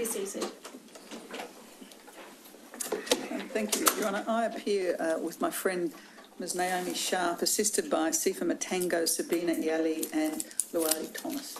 you, Susie. Um, Thank you, Your Honour. I appear uh, with my friend Ms Naomi Sharp, assisted by Sifa Matango, Sabina Yali and Luali Thomas.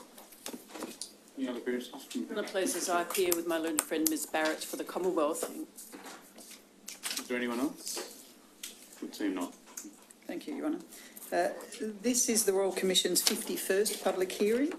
Any other appearances from Honour, please, I appear with my learned friend Ms Barrett for the Commonwealth. Is there anyone else? Would seem not. Thank you, Your Honour. Uh, This is the Royal Commission's 51st public hearing.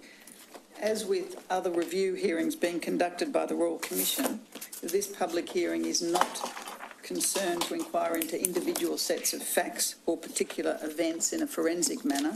As with other review hearings being conducted by the Royal Commission, this public hearing is not concerned to inquire into individual sets of facts or particular events in a forensic manner,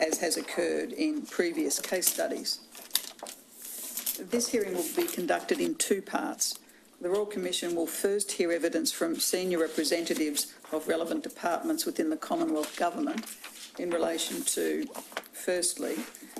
as has occurred in previous case studies. This hearing will be conducted in two parts. The Royal Commission will first hear evidence from senior representatives of relevant departments within the Commonwealth Government in relation to, firstly,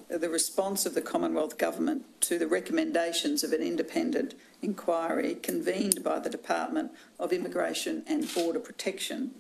the response of the Commonwealth Government to the recommendations of an independent inquiry convened by the Department of Immigration and Border Protection,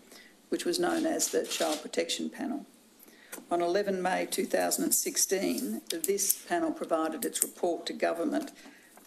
which was known as the Child Protection Panel. On 11 May 2016, this panel provided its report to Government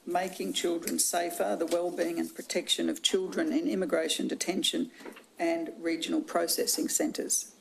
Making Children Safer, the Wellbeing and Protection of Children in Immigration Detention and Regional Processing Centres.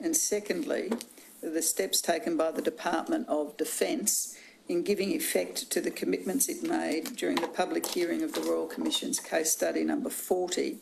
And secondly, the steps taken by the Department of Defence in giving effect to the commitments it made during the public hearing of the Royal Commission's case study number 40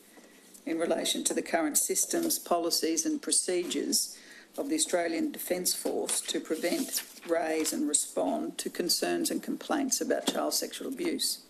in relation to the current systems, policies and procedures of the Australian Defence Force to prevent, raise and respond to concerns and complaints about child sexual abuse.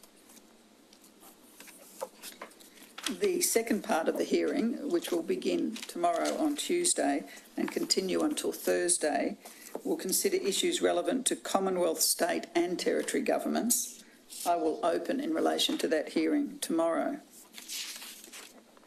The second part of the hearing, which will begin tomorrow on Tuesday and continue until Thursday, will consider issues relevant to Commonwealth, state and territory governments. I will open in relation to that hearing tomorrow.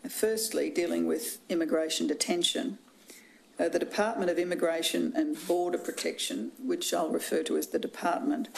Firstly, dealing with immigration detention. Uh, the Department of Immigration and Border Protection, which I'll refer to as the Department,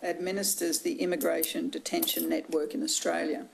administers the immigration detention network in Australia.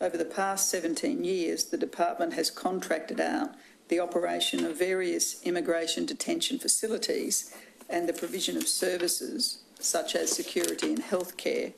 Over the past 17 years, the Department has contracted out the operation of various immigration detention facilities and the provision of services such as security and healthcare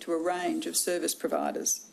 to a range of service providers.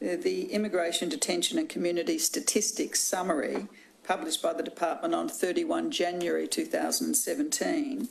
The, Immigration Detention and Community Statistics Summary, published by the Department on 31 January 2017,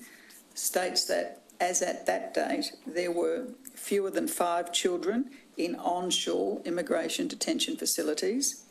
states that as at that date, there were fewer than five children in onshore immigration detention facilities,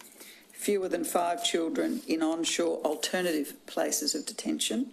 fewer than five children in onshore alternative places of detention,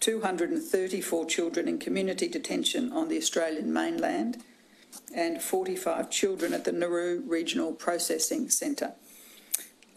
234 children in community detention on the Australian mainland, and 45 children at the Nauru Regional Processing Centre.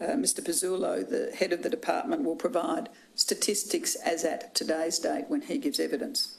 Uh, Mr Pezzullo, the head of the department, will provide statistics as at today's date when he gives evidence.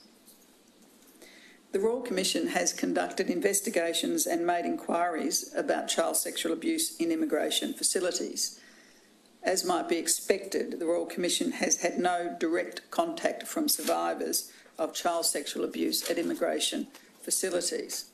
The Royal Commission has conducted investigations and made inquiries about child sexual abuse in immigration facilities. As might be expected, the Royal Commission has had no direct contact from survivors of child sexual abuse at immigration facilities.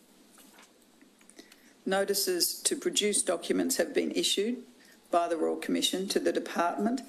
Notices to produce documents have been issued by the Royal Commission to the Department,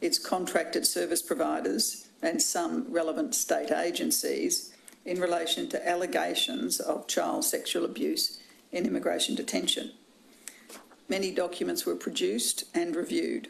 its contracted service providers and some relevant state agencies in relation to allegations of child sexual abuse in immigration detention. Many documents were produced and reviewed.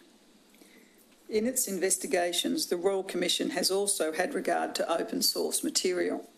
In its investigations, the Royal Commission has also had regard to open source material.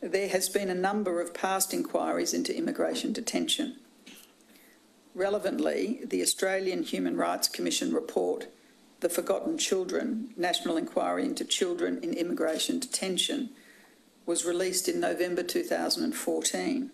There has been a number of past inquiries into immigration detention. Relevantly, the Australian Human Rights Commission report, The Forgotten Children National Inquiry into Children in Immigration Detention, was released in November 2014.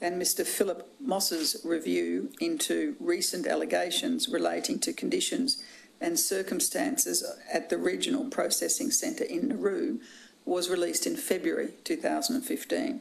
And Mr Philip Moss's review into recent allegations relating to conditions and circumstances at the Regional Processing Centre in Nauru was released in February 2015.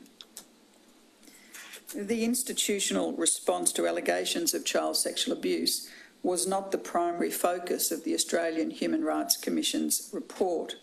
The institutional response to allegations of child sexual abuse was not the primary focus of the Australian Human Rights Commission's report.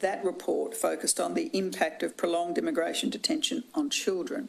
That report focused on the impact of prolonged immigration detention on children.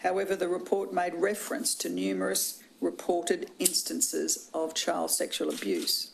However, the report made reference to numerous reported instances of child sexual abuse.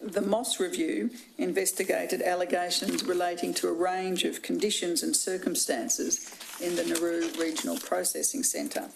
The Moss Review investigated allegations relating to a range of conditions and circumstances in the Nauru Regional Processing Centre,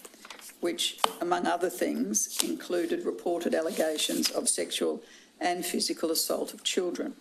which, among other things, included reported allegations of sexual and physical assault of children.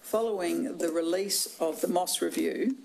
Following the release of the Moss Review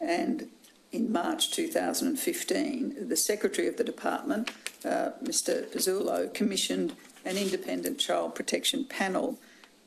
and in March 2015, the Secretary of the Department, uh, Mr Pezzullo, commissioned an independent child protection panel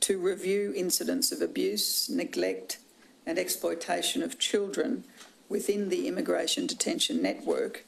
to review incidents of abuse, neglect and exploitation of children within the immigration detention network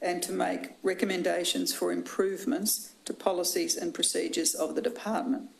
and to make recommendations for improvements to policies and procedures of the department.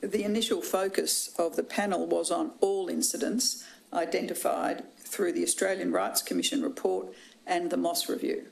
The initial focus of the panel was on all incidents identified through the Australian Rights Commission report and the Moss Review.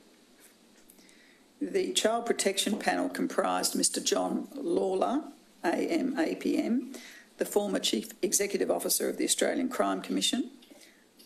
The Child Protection Panel comprised Mr John Lawler, AMAPM, the former Chief Executive Officer of the Australian Crime Commission,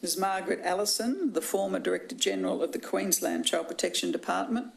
Ms Margaret Allison, the former Director General of the Queensland Child Protection Department,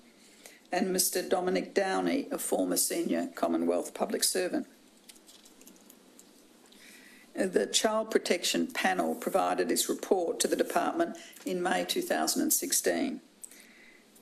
and Mr Dominic Downey, a former Senior Commonwealth Public Servant. The Child Protection Panel provided its report to the Department in May 2016.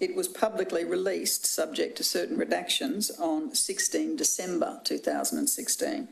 It was publicly released, subject to certain redactions, on 16 December 2016.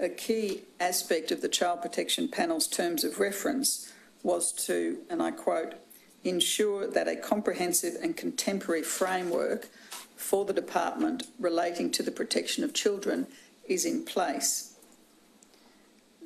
A key aspect of the Child Protection Panel's terms of reference was to, and I quote, ensure that a comprehensive and contemporary framework for the department relating to the protection of children is in place.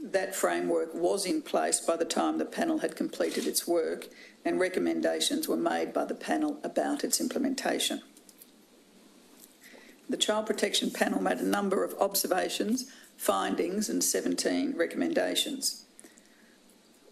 That framework was in place by the time the panel had completed its work and recommendations were made by the panel about its implementation. The Child Protection Panel made a number of observations, findings and 17 recommendations.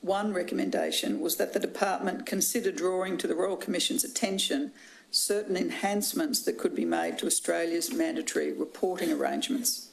One recommendation was that the department consider drawing to the Royal Commission's attention certain enhancements that could be made to Australia's mandatory reporting arrangements.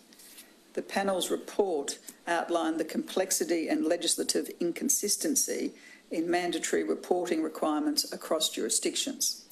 The panel's report outlined the complexity and legislative inconsistency in mandatory reporting requirements across jurisdictions.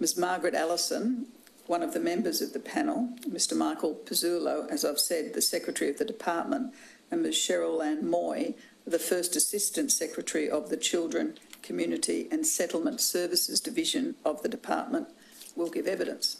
Ms Margaret Allison, one of the members of the panel, Mr Michael Pezzullo, as I've said, the Secretary of the Department, and Ms Cheryl Ann Moy, the First Assistant Secretary of the Children, Community and Settlement Services Division of the Department, will give evidence.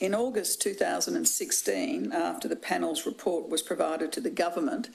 In August 2016, after the panel's report was provided to the government,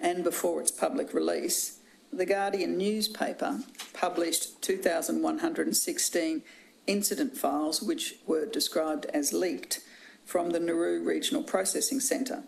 and before its public release, the Guardian newspaper published 2,116 incident files which were described as leaked from the Nauru Regional Processing Centre.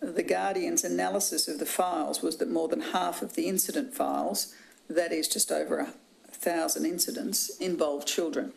The Guardian's analysis of the files was that more than half of the incident files, that is just over a thousand incidents, involved children.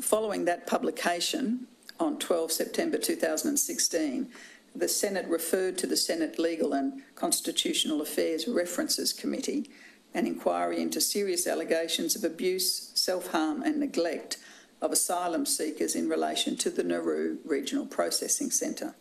Following that publication on 12 September 2016, the Senate referred to the Senate Legal and Constitutional Affairs References Committee an inquiry into serious allegations of abuse, self-harm and neglect of asylum seekers in relation to the Nauru Regional Processing Centre.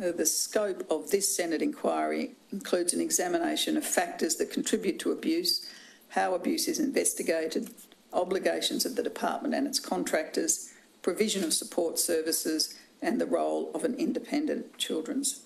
Uh, the scope of this Senate inquiry includes an examination of factors that contribute to abuse, how abuse is investigated, obligations of the department and its contractors, provision of support services and the role of an independent children's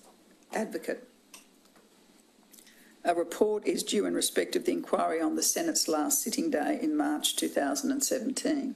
advocate. A report is due in respect of the inquiry on the Senate's last sitting day in March 2017.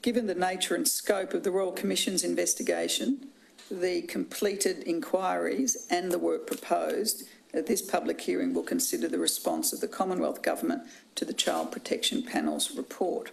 Given the nature and scope of the Royal Commission's investigation, the completed inquiries and the work proposed, uh, this public hearing will consider the response of the Commonwealth Government to the Child Protection Panel's report.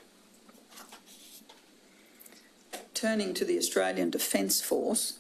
Turning to the Australian Defence Force,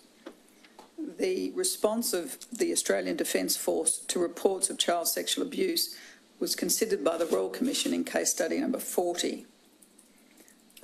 the response of the Australian Defence Force to reports of child sexual abuse was considered by the Royal Commission in case study number 40.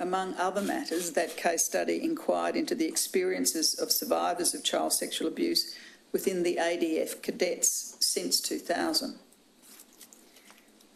Among other matters, that case study inquired into the experiences of survivors of child sexual abuse within the ADF cadets since 2000.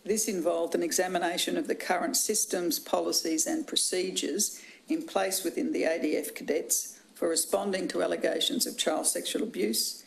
This involved an examination of the current systems, policies and procedures in place within the ADF cadets for responding to allegations of child sexual abuse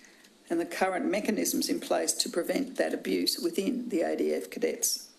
and the current mechanisms in place to prevent that abuse within the ADF cadets.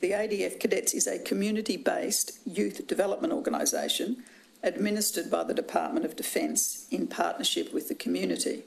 The ADF Cadets is a community-based youth development organisation administered by the Department of Defence in partnership with the community.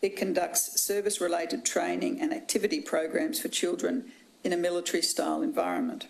It conducts service-related training and activity programs for children in a military-style environment.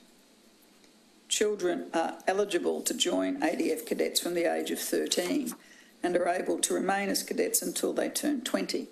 Children are eligible to join ADF cadets from the age of 13 and are able to remain as cadets until they turn 20.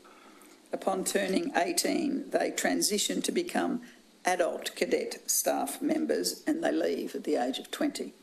Upon turning 18, they transition to become adult cadet staff members and they leave at the age of 20.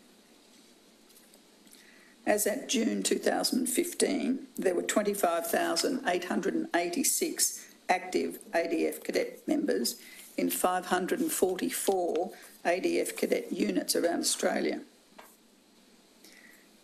As at June 2015, there were 25,886 active ADF cadet members in 544 ADF cadet units around Australia.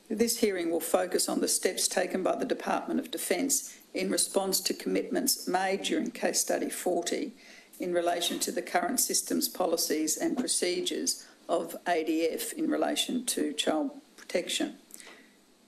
This hearing will focus on the steps taken by the Department of Defence in response to commitments made during case study 40 in relation to the current systems, policies and procedures of ADF in relation to child protection.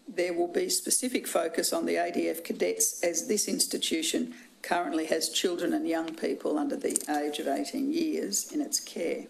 There will be specific focus on the ADF cadets as this institution currently has children and young people under the age of 18 years in its care.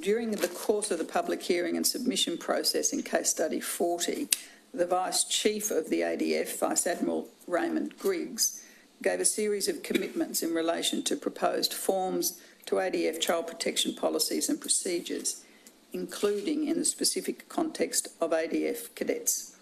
During the course of the public hearing and submission process in case study 40, the Vice Chief of the ADF, Vice Admiral Raymond Griggs, gave a series of commitments in relation to proposed forms to ADF child protection policies and procedures, including in the specific context of ADF cadets.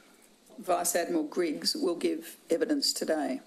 Vice Admiral Griggs will give evidence today.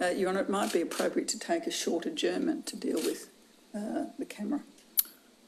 Uh, Your Honour, it might be appropriate to take a short adjournment to deal with uh, the camera.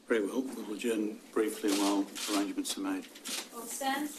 Very well, we'll adjourn briefly while arrangements are made. All stand.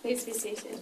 Please be seated.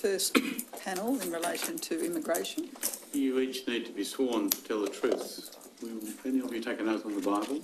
First panel in relation to immigration. You each need to be sworn to tell the truth. Will any of you take an oath on the Bible?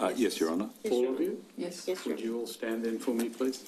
Uh, Yes, Your Honour. All of you? Yes. Would you all stand then for me, please?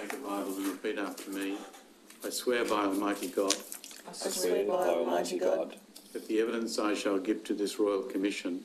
Take a Bible and repeat after me. I swear by Almighty God I swear by Almighty God that the evidence I shall give to this Royal Commission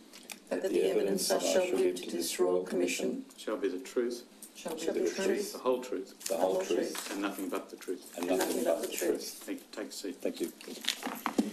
that the evidence I shall give to this Royal Commission shall be the truth, shall be the truth, the whole truth, The whole truth and nothing but the truth. and nothing but the truth. Thank you. Take a seat. Thank you.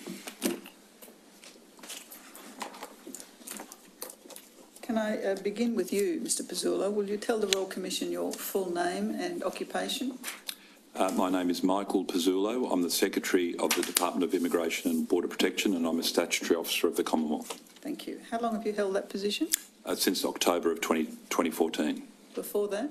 Can I uh, begin with you, Mr Pezzullo? Will you tell the Royal Commission your full name and occupation? Uh, My name is Michael Pezzullo. I'm the Secretary of the Department of Immigration and Border Protection and I'm a Statutory Officer of the Commonwealth Thank you. How long have you held that position? uh, since October of 20 2014. Before that?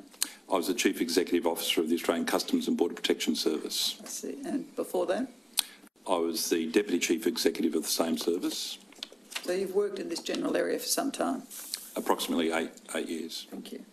I was the Chief Executive Officer of the Australian Customs and Border Protection Service. I see. And before that? I was the Deputy Chief Executive of the same service, So you've worked in this general area for some time. Approximately eight, eight years. Thank you.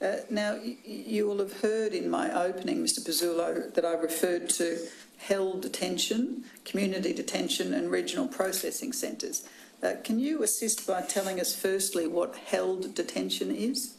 Uh, now, you will have heard in my opening, Mr Pezzullo, that I referred to held detention, community detention and regional processing centres. Uh, can you assist by telling us firstly what held detention is?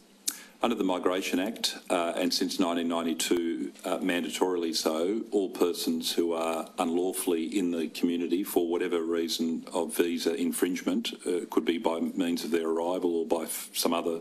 Under the Migration Act, uh, and since 1992, uh, mandatorily so, all persons who are unlawfully in the community for whatever reason of visa infringement, uh, could be by means of their arrival or by some other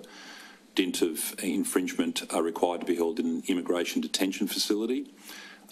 dint of infringement, are required to be held in an immigration detention facility.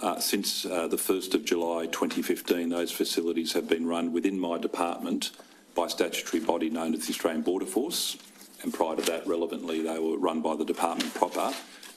Uh, since uh, the 1st of July 2015, those facilities have been run within my department by a statutory body known as the Australian Border Force and prior to that, relevantly, they were run by the department proper,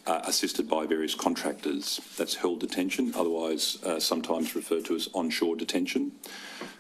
uh, assisted by various contractors. That's held detention, otherwise uh, sometimes referred to as onshore detention.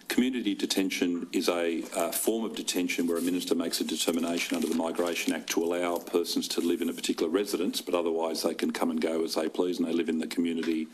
Community detention is a uh, form of detention where a minister makes a determination under the Migration Act to allow persons to live in a particular residence, but otherwise they can come and go as they please and they live in the community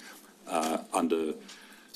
uh, under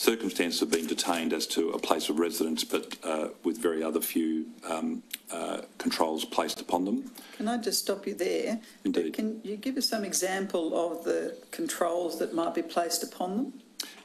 circumstances of being detained as to a place of residence, but uh, with very other few um, uh, controls placed upon them. Can I just stop you there? Indeed. Can you give us some example of the controls that might be placed upon them?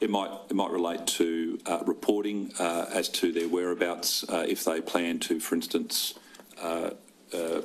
It might it might relate to uh, reporting uh, as to their whereabouts uh, if they plan to, for instance, uh, uh,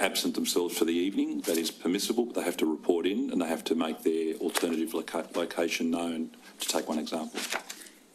absent themselves for the evening. That is permissible, but they have to report in and they have to make their alternative loca- location known. To take one example,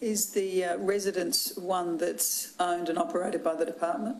Is the uh, residence one that's owned and operated by the department?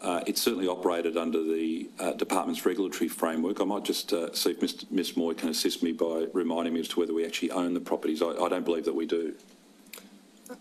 Uh, it's certainly operated under the uh, department's regulatory framework. I might just uh, see if Mr, Ms Moy can assist me by reminding me as to whether we actually own the properties. I, I don't believe that we do.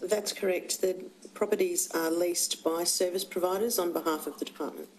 That's correct. The properties are leased by service providers on behalf of the department.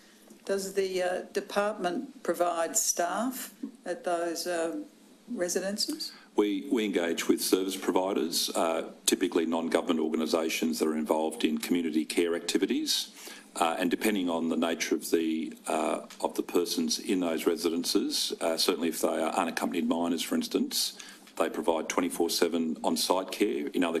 Does the uh, department provide staff at those um, residences? We, we engage with service providers, uh, typically non-government organisations that are involved in community care activities. Uh, and depending on the nature of the uh, of the persons in those residences, uh, certainly if they are unaccompanied minors, for instance, they provide 24/7 on-site care. In other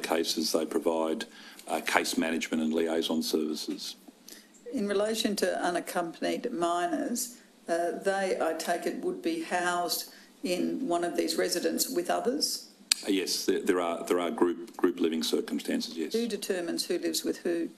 cases, they provide uh, case management and liaison services. In relation to unaccompanied minors, uh, they, I take it, would be housed in one of these residents with others? Uh, yes, there, there are there are group group living circumstances. Yes. Who determines who lives with who?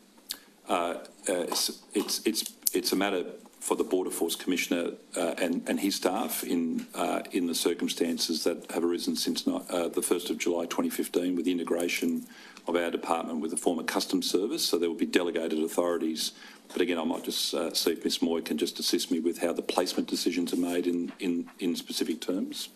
Uh, it's, it's, it's, it's a matter for the Border Force Commissioner uh, and, and his staff in, uh, in the circumstances that have arisen since not, uh, the 1st of July 2015 with the integration of our department with the former Customs Service. So there will be delegated authorities. But again, I might just uh, see if Ms Moy can just assist me with how the placement decisions are made in, in, in specific terms.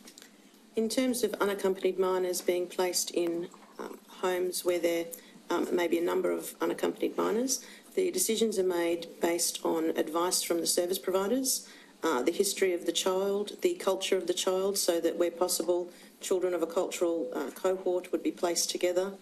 In terms of unaccompanied minors being placed in um, homes where there um, may be a number of unaccompanied minors, the decisions are made based on advice from the service providers, uh, the history of the child, the culture of the child, so that where possible, children of a cultural uh, cohort would be placed together.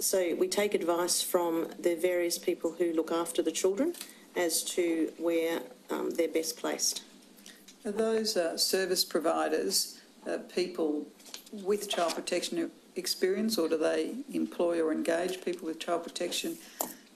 So we take advice from the various people who look after the children as to where um, they're best placed. Are those uh, service providers uh, people with child protection experience or do they employ or engage people with child protection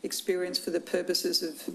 experience for the purposes of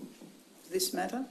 this matter?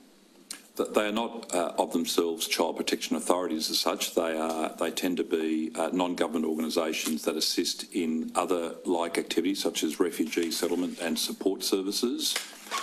Th- They are not uh, of themselves child protection authorities as such. They are. They tend to be uh, non-government organisations that assist in other like activities such as refugee settlement and support services.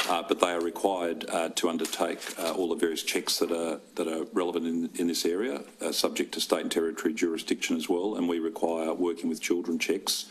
Uh, but they are required uh, to undertake uh, all the various checks that are that are relevant in, in this area, uh, subject to state and territory jurisdiction as well. And we require working with children checks,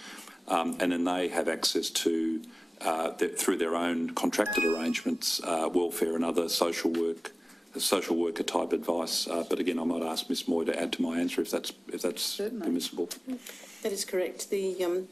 um, and then they have access to. Through their own contracted arrangements, welfare and other social work social worker type advice. Uh, but again, I might ask Ms Moy to add to my answer if that's if that's Certainly. permissible. That is correct. The, um,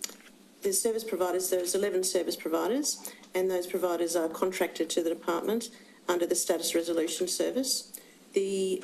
the service providers, there's 11 service providers, and those providers are contracted to the department under the Status Resolution Service. The,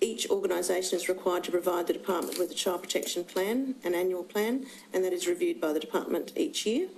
each organisation is required to provide the department with a child protection plan, an annual plan, and that is reviewed by the department each year.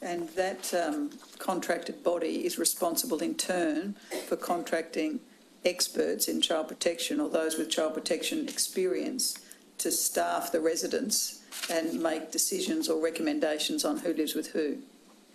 And that um, contracted body is responsible in turn for contracting experts in child protection or those with child protection experience to staff the residents and make decisions or recommendations on who lives with who.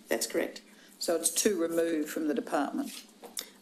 That's correct. So it's two removed from the department.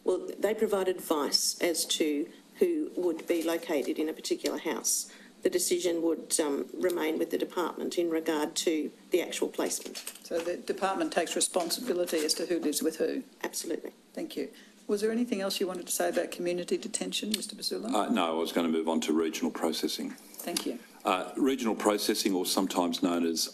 Well, they provide advice as to who would be located in a particular house. The decision would um, remain with the department in regard to the actual placement. So the department takes responsibility as to who lives with who. Absolutely. Thank you. Was there anything else you wanted to say about community detention, Mr Pezzullo? Uh, no, I was going to move on to regional processing. Thank you. Uh, regional processing, or sometimes known as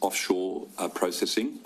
offshore uh, processing,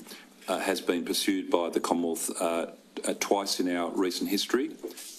uh, has been pursued by the Commonwealth uh, uh, twice in our recent history.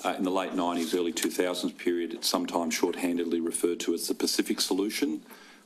Uh, in the late 90s, early 2000s period, it's sometimes shorthandedly referred to as the Pacific Solution,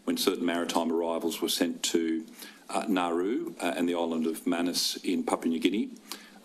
when certain maritime arrivals were sent to uh, Nauru uh, and the island of Manus in Papua New Guinea.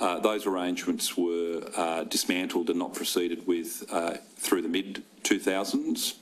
Uh, those arrangements were uh, dismantled and not proceeded with uh, through the mid 2000s.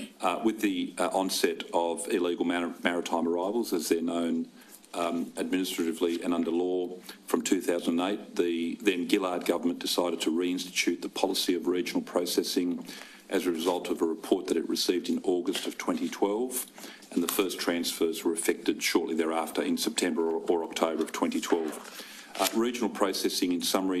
Uh, with the onset of illegal mar- maritime arrivals, as they're known um, administratively and under law from 2008, the then Gillard government decided to reinstitute the policy of regional processing as a result of a report that it received in August of 2012, and the first transfers were effected shortly thereafter in September or, or October of 2012. Uh, regional processing, in summary,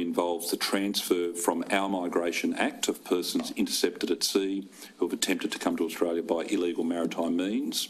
involves the transfer from our Migration Act of persons intercepted at sea who have attempted to come to Australia by illegal maritime means,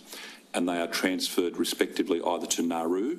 and they are transferred respectively either to Nauru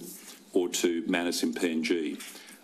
or to Manus in PNG.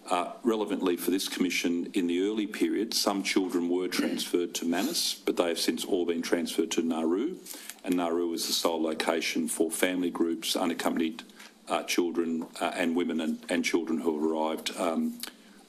Uh, relevantly for this commission, in the early period, some children were transferred to Manus, but they have since all been transferred to Nauru, and Nauru is the sole location for family groups, unaccompanied uh, children uh, and women and, and children who have arrived um,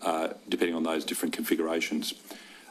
uh, depending on those different configurations.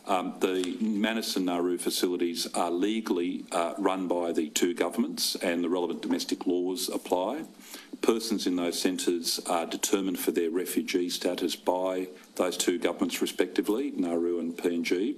Um, the Manus and Nauru facilities are legally uh, run by the two governments and the relevant domestic laws apply. Persons in those centres are determined for their refugee status by those two governments respectively, Nauru and PNG,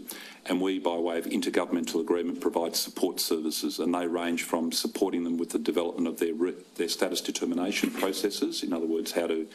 and we, by way of intergovernmental agreement, provide support services and they range from supporting them with the development of their, their status determination processes, in other words, how to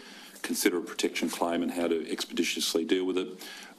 consider a protection claim and how to expeditiously deal with it,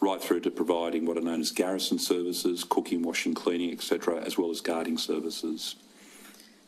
right through to providing what are known as garrison services, cooking, washing, cleaning, etc., as well as guarding services.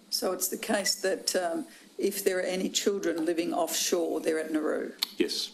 So it's the case that um, if there are any children living offshore, they're at Nauru. Yes.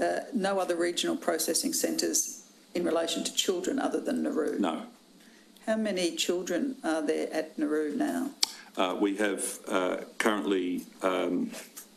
Uh, no other regional processing centres in relation to children other than Nauru. No. How many children are there at Nauru now? Uh, we have uh, currently um,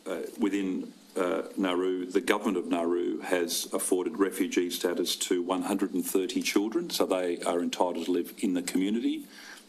uh, within uh, Nauru, the government of Nauru has afforded refugee status to 130 children, so they are entitled to live in the community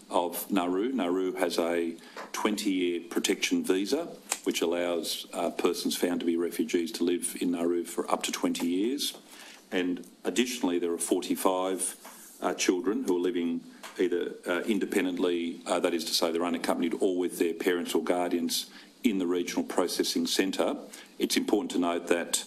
of Nauru. Nauru has a 20-year protection visa, which allows uh, persons found to be refugees to live in Nauru for up to 20 years. And additionally, there are 45 uh, children who are living either uh, independently, uh, that is to say they're unaccompanied, or with their parents or guardians in the regional processing centre. It's important to note that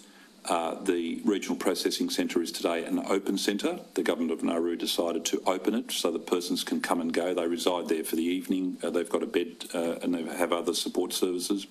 uh, the regional processing centre is today an open centre. The government of Nauru decided to open it so that persons can come and go. They reside there for the evening. Uh, they've got a bed uh, and they have other support services.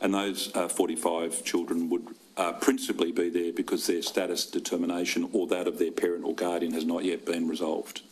And those uh, 45 children would uh, principally be there because their status determination or that of their parent or guardian has not yet been resolved.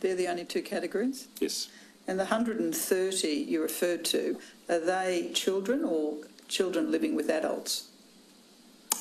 They're the only two categories? Yes. And the 130 you referred to, are they children or children living with adults?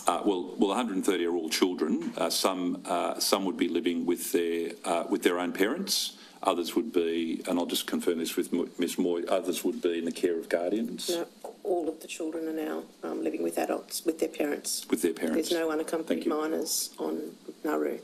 Uh, well, well, 130 are all children. Uh, some uh, some would be living with their uh, with their own parents. Others would be, and I'll just confirm this with M- Ms Moy. Others would be in the care of guardians No, all of the children are now um, living with adults, with their parents. with their parents. There's no unaccompanied minors on Nauru.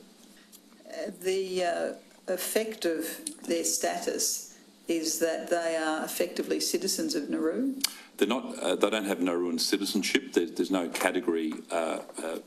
Uh, The uh, effect of their status is that they are effectively citizens of Nauru. They're not. Uh, they don't have Nauruan citizenship. There's, there's no category uh, uh,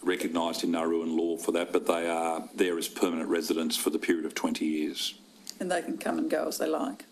recognised in Nauruan law for that, but they are there as permanent residents for the period of 20 years. and they can come and go as they like.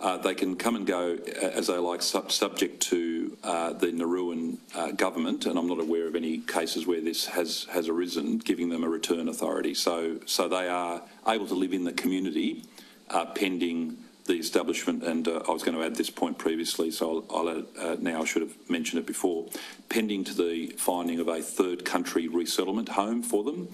Uh, they can come and go uh, as they like, sub- subject to uh, the Nauruan uh, government, and I'm not aware of any cases where this has, has arisen, giving them a return authority. So, so they are able to live in the community uh, pending the establishment, and uh, I was going to add this point previously, so I'll, I'll uh, now, I should have mentioned it before, pending to the finding of a third country resettlement home for them.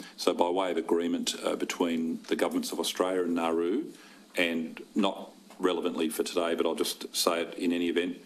So by way of agreement uh, between the governments of Australia and Nauru, and not relevantly for today, but I'll just say it in any event,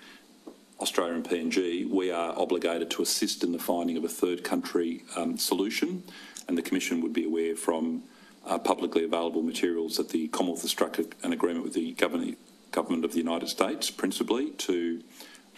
Australia and PNG, we are obligated to assist in the finding of a third country um, solution, and the Commission would be aware from uh, publicly available materials that the Commonwealth has struck an agreement with the government, government of the United States, principally, to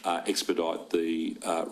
uh, expedite the uh,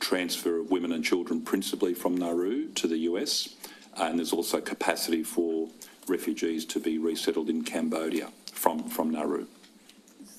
transfer of women and children, principally from Nauru to the US, and there's also capacity for refugees to be resettled in Cambodia from, from Nauru.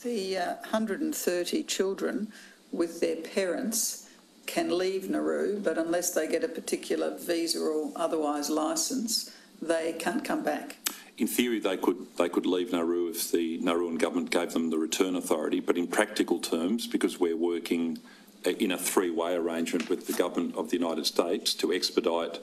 The uh, 130 children with their parents can leave Nauru, but unless they get a particular visa or otherwise licence, they can't come back. In theory, they could they could leave Nauru if the Nauruan government gave them the return authority. But in practical terms, because we're working in a three-way arrangement with the government of the United States to expedite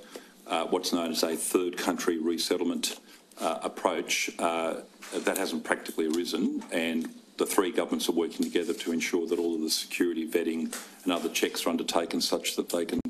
uh, what's known as a third country resettlement uh, approach, uh, that hasn't practically arisen, and the three governments are working together to ensure that all of the security vetting and other checks are undertaken such that they can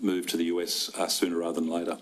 move to the US uh, sooner rather than later.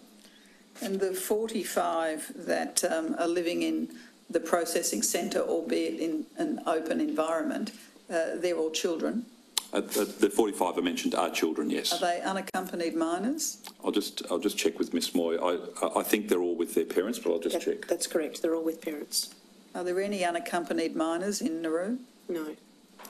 And the 45 that um, are living in the processing centre, albeit in an open environment, uh, they're all children. Uh, the, the 45 I mentioned are children, yes. Are they unaccompanied minors? I'll just I'll just check with Miss Moy. I I think they're all with their parents, but I'll just That- check. That's correct. They're all with parents. Are there any unaccompanied minors in Nauru? No,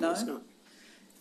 No? it's not.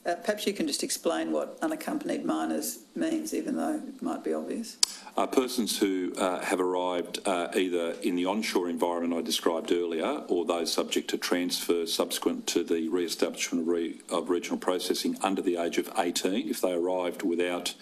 Uh, perhaps you can just explain what unaccompanied minors means, even though it might be obvious. Uh, persons who uh, have arrived uh, either in the onshore environment I described earlier, or those subject to transfer subsequent to the re-establishment of, re- of regional processing under the age of 18, if they arrived without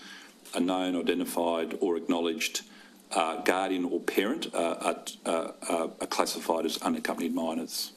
a known, identified or acknowledged uh, guardian or parent uh, are, uh, uh, are classified as unaccompanied minors.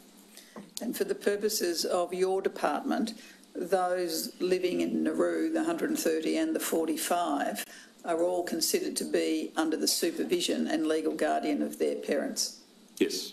And for the purposes of your department, those living in Nauru, the 130 and the 45, are all considered to be under the supervision and legal guardian of their parents. Yes.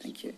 Thank you.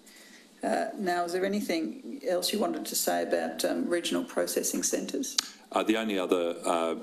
Uh, now, is there anything else you wanted to say about um, regional processing centres? Uh, the only other uh,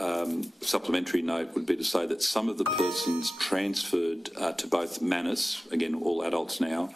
um, supplementary note would be to say that some of the persons transferred uh, to both Manus, again all adults now,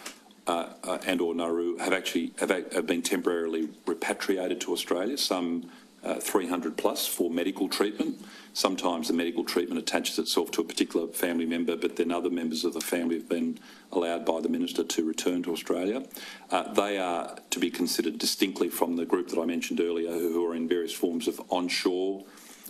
uh, uh, and or Nauru have actually have, have been temporarily repatriated to Australia. Some uh, 300 plus for medical treatment. Sometimes the medical treatment attaches itself to a particular family member, but then other members of the family have been allowed by the minister to return to Australia. Uh, they are to be considered distinctly from the group that I mentioned earlier, who are in various forms of onshore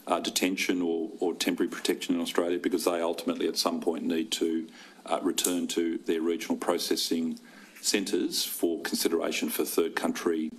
uh, detention or, or temporary protection in Australia, because they ultimately at some point need to uh, return to their regional processing centres for consideration for third country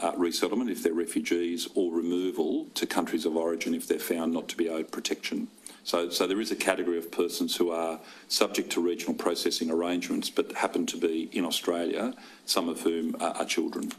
uh, resettlement if they're refugees or removal to countries of origin if they're found not to be owed protection. So, so there is a category of persons who are subject to regional processing arrangements but happen to be in Australia, some of whom are, are children.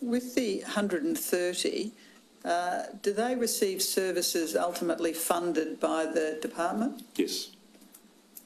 With the 130, uh, do they receive services ultimately funded by the department? Yes.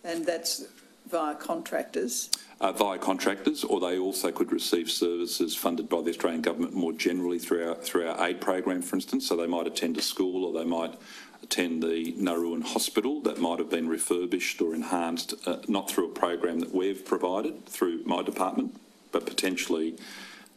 And that's via contractors? Uh, via contractors, or they also could receive services funded by the Australian government more generally through our, through our aid program, for instance. So they might attend a school or they might attend the Nauruan Hospital that might have been refurbished or enhanced, uh, not through a program that we've provided through my department, but potentially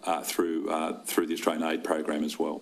uh, through, uh, through the Australian aid program as well.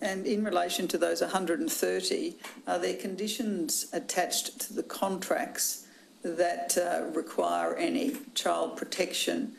And in relation to those 130, are there conditions attached to the contracts that uh, require any child protection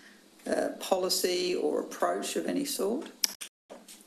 uh, policy or approach of any sort?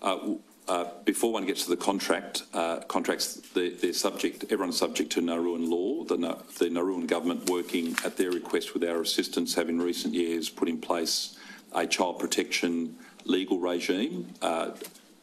Uh, uh, before one gets to the contract, uh, contracts, they're, they're subject, everyone's subject to Nauruan law. The, the Nauruan government, working at their request with our assistance, have in recent years put in place a child protection legal regime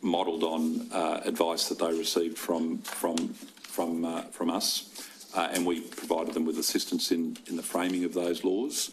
modelled on advice that they received from from from from us, uh, and we provided them with assistance in in the framing of those laws.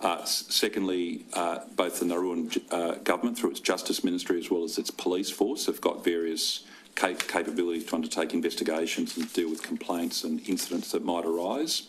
Uh, secondly, uh, both the Nauruan uh, government, through its Justice Ministry as well as its police force, have got various cap- capabilities to undertake investigations and deal with complaints and incidents that might arise.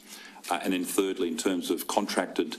Uh, and then thirdly, in terms of contracted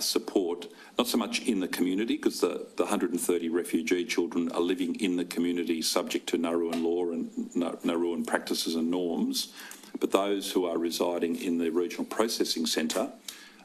support, not so much in the community, because the, the 130 refugee children are living in the community subject to Nauruan law and Nauruan practices and norms, but those who are residing in the regional processing centre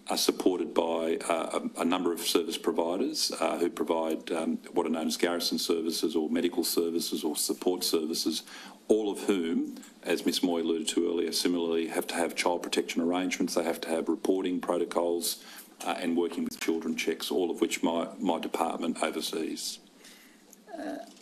are supported by uh, a, a number of service providers uh, who provide um, what are known as garrison services or medical services or support services, all of whom, as Ms Moy alluded to earlier, similarly have to have child protection arrangements, they have to have reporting protocols uh, and working with children checks, all of which my, my department oversees.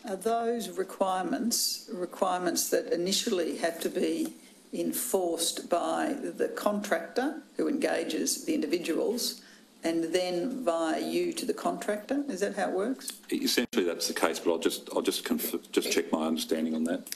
Are those requirements requirements that initially have to be enforced by the contractor who engages the individuals and then via you to the contractor? Is that how it works? Essentially, that's the case, but I'll just I'll just just check my understanding on that.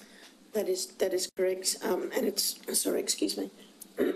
That is, that is correct, um, and it's, sorry, excuse me.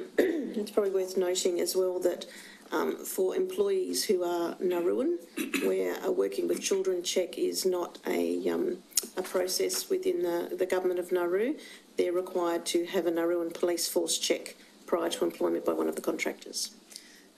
It's probably worth noting as well that, um, for employees who are Nauruan, where a working with children check is not a, um, a process within the, the government of Nauru, they're required to have a Nauruan police force check prior to employment by one of the contractors.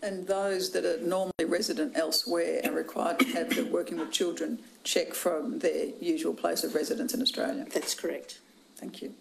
And those that are normally resident elsewhere are required to have the working with children check from their usual place of residence in Australia? That's correct. Thank you.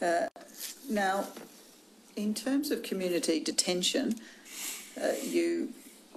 Uh, Now, in terms of community detention, uh, you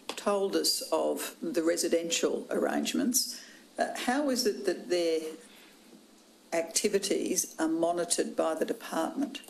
told us of the residential arrangements. Uh, How is it that their activities are monitored by the department?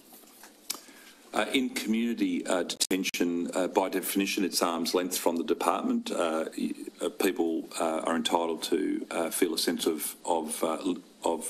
Uh, in community uh, detention, uh, by definition, it's arm's length from the department. Uh, uh, people uh, are entitled to feel a sense of of, of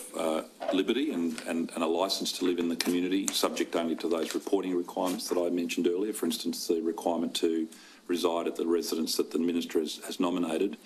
liberty and, and, and a licence to live in the community, subject only to those reporting requirements that I mentioned earlier. For instance, the requirement to reside at the residence that the minister has, has nominated.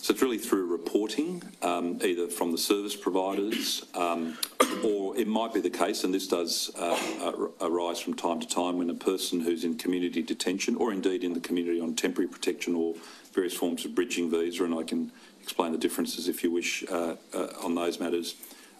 So it's really through reporting, um, either from the service providers, um, or it might be the case, and this does uh, arise from time to time, when a person who's in community detention, or indeed in the community on temporary protection or various forms of bridging visa, and I can explain the differences if you wish uh, uh, on those matters.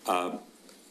Uh,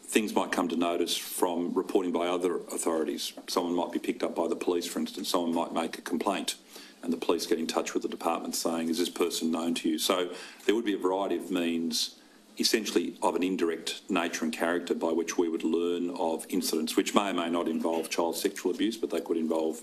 things might come to notice from reporting by other authorities. Someone might be picked up by the police, for instance. Someone might make a complaint and the police get in touch with the department saying, is this person known to you? So there would be a variety of means, essentially of an indirect nature and character by which we would learn of incidents which may or may not involve child sexual abuse, but they could involve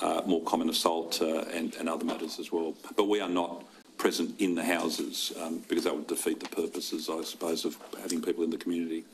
uh, more common assault uh, and, and other matters as well. But we are not present in the houses um, because that would defeat the purposes, I suppose, of having people in the community.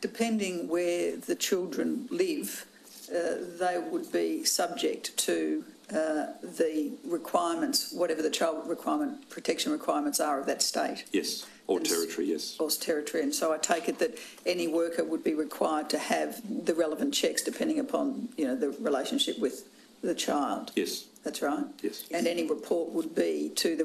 Depending where the children live, uh, they would be subject to uh, the requirements, whatever the child requirement, protection requirements are of that state Yes, or And territory, yes. or territory. And so I take it that any worker would be required to have the relevant checks depending upon, you know, the relationship with the child. Yes, That's right? yes. And any report would be to the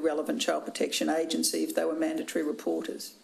relevant child protection agency if they were mandatory reporters.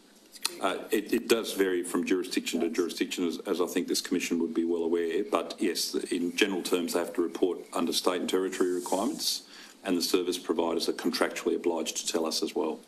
Uh, it, it does vary from jurisdiction to jurisdiction, as, as I think this commission would be well aware. But yes, in general terms, they have to report under state and territory requirements, and the service providers are contractually obliged to tell us as well.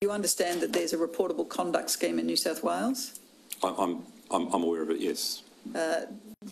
You understand that there's a reportable conduct scheme in New South Wales? I, I'm, I'm, I'm aware of it. Yes.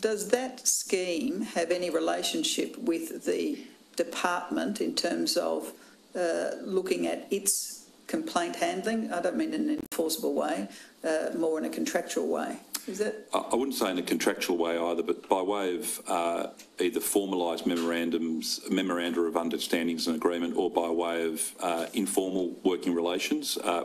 Does that scheme have any relationship with the department in terms of uh, looking at its complaint handling? I don't mean in an enforceable way, uh, more in a contractual way. Is that I, I wouldn't say in a contractual way either, but by way of uh, either formalised memorandums, memoranda of understandings and agreement, or by way of uh, informal working relations, uh,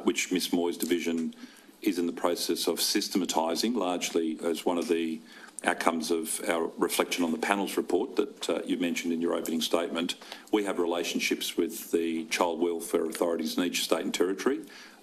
which Ms Moy's division is in the process of systematising, largely as one of the outcomes of our reflection on the panel's report that uh, you mentioned in your opening statement. We have relationships with the child welfare authorities in each state and territory.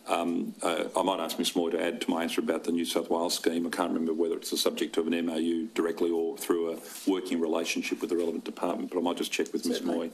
Um, uh, I might ask Ms Moy to add to my answer about the New South Wales scheme. I can't remember whether it's the subject of an MOU directly or through a working relationship with the relevant department, but I might just check with Ms Moy.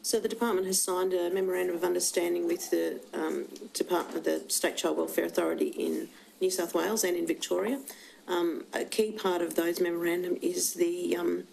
So the department has signed a memorandum of understanding with the um, department, the State Child Welfare Authority in New South Wales and in Victoria. Um, a key part of those memorandum is the um,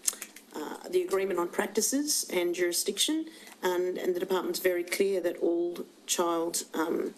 uh, the agreement on practices and jurisdiction, and, and the department's very clear that all child um,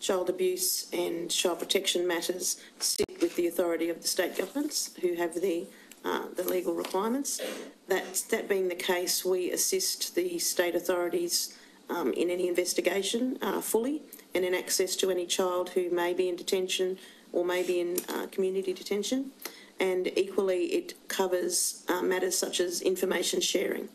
child abuse and child protection matters sit with the authority of the state governments who have the uh, the legal requirements. That that being the case, we assist the state authorities um, in any investigation uh, fully and in access to any child who may be in detention or may be in uh, community detention. And equally, it covers uh, matters such as information sharing.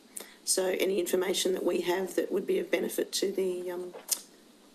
So any information that we have that would be of benefit to the um,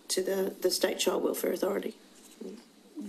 to the, the State Child Welfare Authority.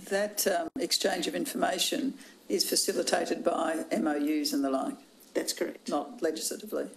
that um, exchange of information is facilitated by MOUs and the like, That's correct. not legislatively?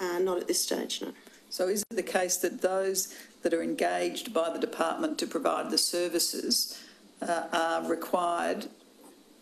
Uh, not at this stage, no. So is it the case that those that are engaged by the department to provide the services uh, are required,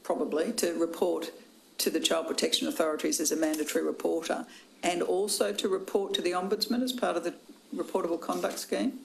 probably, to report to the child protection authorities as a mandatory reporter and also to report to the ombudsman as part of the reportable conduct scheme?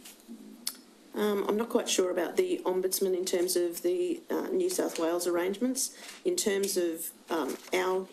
Um, I'm not quite sure about the ombudsman in terms of the uh, New South Wales arrangements. In terms of um, our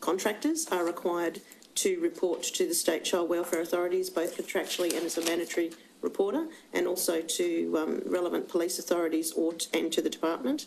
contractors are required to report to the state child welfare authorities, both contractually and as a mandatory reporter, and also to um, relevant police authorities or t- and to the department.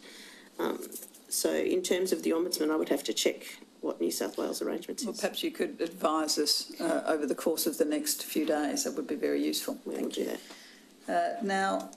Um, so, in terms of the ombudsman, I would have to check what New South Wales arrangements Well, is. perhaps you could advise us uh, over the course of the next few days. That would be very useful. We do that. Uh, Now,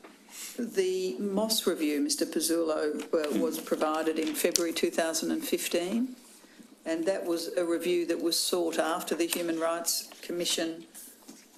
the Moss review, Mr Pezzullo, uh, was provided in February 2015, and that was a review that was sought after the Human Rights Commission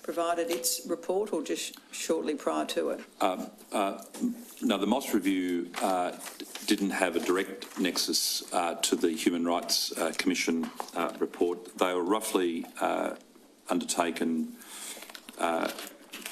provided its report, or just shortly prior to it? No, the Moss review uh, didn't have a direct nexus uh, to the Human Rights uh, Commission uh, report. They were roughly uh, undertaken uh,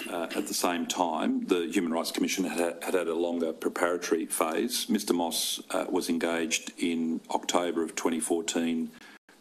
uh, at the same time. The Human Rights Commission had had, had a longer preparatory phase. Mr Moss uh, was engaged in October of 2014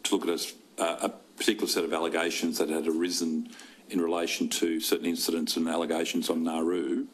to look at a, uh, a particular set of allegations that had arisen in relation to certain incidents and allegations on Nauru.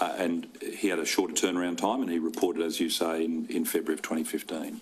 Uh, and he had a shorter turnaround time and he reported, as you say, in, in February of 2015.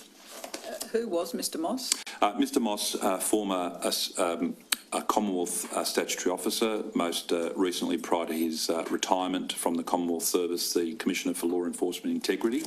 Who was Mr Moss? Uh, Mr Moss, uh, former uh, um, a Commonwealth uh, statutory officer, most uh, recently prior to his uh, retirement from the Commonwealth Service, the Commissioner for Law Enforcement Integrity.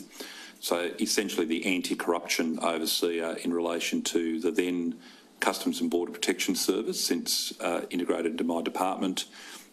So essentially the anti-corruption overseer in relation to the then Customs and Border Protection Service, since uh, integrated into my department,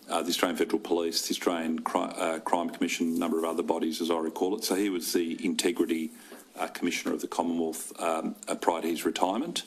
uh, the Australian Federal Police, the Australian Cri- uh, Crime Commission, a number of other bodies, as I recall it. So he was the integrity uh, commissioner of the Commonwealth um, uh, prior to his retirement,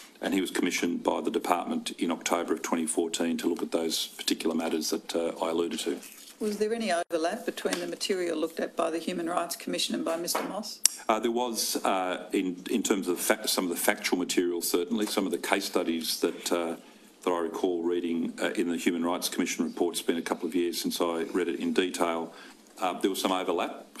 and he was commissioned by the department in October of 2014 to look at those particular matters that uh, I alluded to. Was there any overlap between the material looked at by the Human Rights Commission and by Mr Moss? Uh, there was, uh, in, in terms of fact, some of the factual material, certainly, some of the case studies that, uh, that I recall reading uh, in the Human Rights Commission report. It's been a couple of years since I read it in detail. Uh, there was some overlap,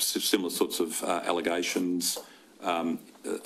similar sorts of uh, allegations um,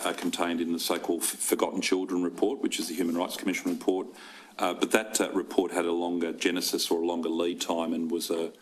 are contained in the so-called Forgotten Children report, which is the Human Rights Commission report. Uh, but that uh, report had a longer genesis or a longer lead time and was a,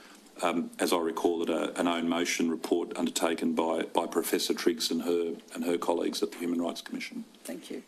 um, as I recall it, a, an own motion report undertaken by, by Professor Triggs and her and her colleagues at the Human Rights Commission. Thank you.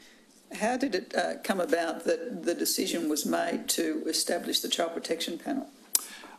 How did it uh, come about that the decision was made to establish the Child Protection Panel?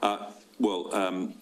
Uh, well, um,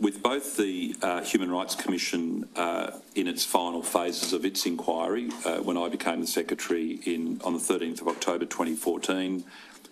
with both the uh, Human Rights Commission uh, in its final phases of its inquiry, uh, when I became the secretary in on the 13th of October 2014, in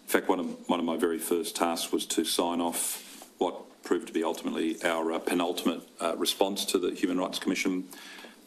fact, one of one of my very first tasks was to sign off what proved to be ultimately our uh, penultimate uh, response to the Human Rights Commission.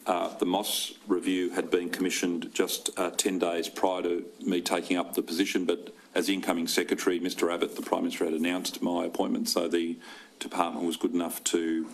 Uh, the Moss review had been commissioned just uh, 10 days prior to me taking up the position, but as incoming secretary, Mr Abbott, the Prime Minister, had announced my appointment, so the department was good enough to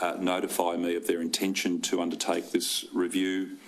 uh, notify me of their intention to undertake this review.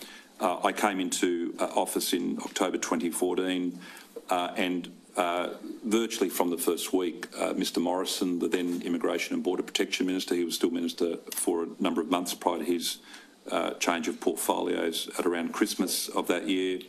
Uh, I came into uh, office in October 2014 uh, and uh, virtually from the first week, uh, Mr Morrison, the then Immigration and Border Protection Minister, he was still Minister for a number of months prior to his uh, change of portfolios at around Christmas of that year.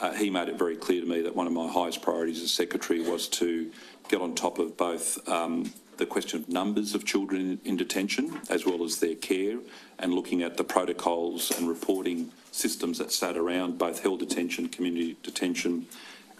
Uh, he made it very clear to me that one of my highest priorities as Secretary was to get on top of both um, the question of numbers of children in, in detention as well as their care and looking at the protocols and reporting systems that sat around both held detention, community detention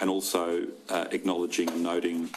and also uh, acknowledging and noting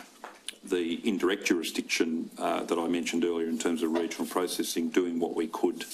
the indirect jurisdiction uh, that I mentioned earlier in terms of regional processing, doing what we could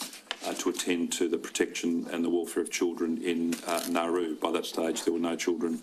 uh, to attend to the protection and the welfare of children in uh, Nauru. By that stage, there were no children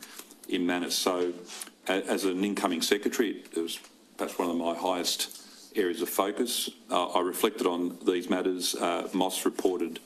in Manus. So, as an incoming secretary, it was perhaps one of my highest areas of focus. Uh, I reflected on these matters. Uh, Moss reported,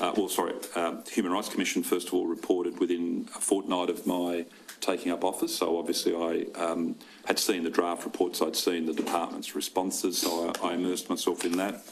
uh, well, sorry, the Human Rights Commission, first of all, reported within a fortnight of my taking up office. So obviously I um, had seen the draft reports, I'd seen the department's responses, so I, I immersed myself in that.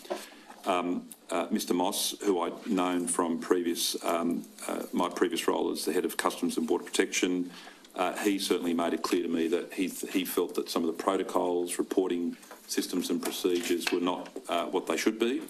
Um, uh, Mr Moss, who I'd known from previous, um, uh, my previous role as the head of Customs and Border Protection, uh, he certainly made it clear to me that he, he felt that some of the protocols, reporting systems and procedures were not uh, what they should be,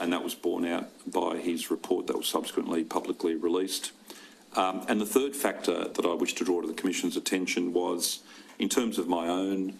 and that was borne out by his report that was subsequently publicly released. Um, and the third factor that I wish to draw to the Commission's attention was, in terms of my own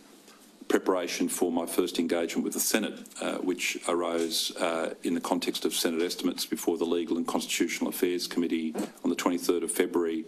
preparation for my first engagement with the Senate, uh, which arose uh, in the context of Senate estimates before the Legal and Constitutional Affairs Committee on the 23rd of February,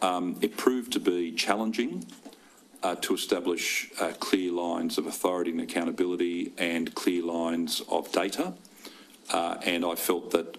um, it proved to be challenging uh, to establish uh, clear lines of authority and accountability and clear lines of data. Uh, and I felt that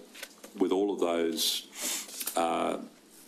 with all of those uh,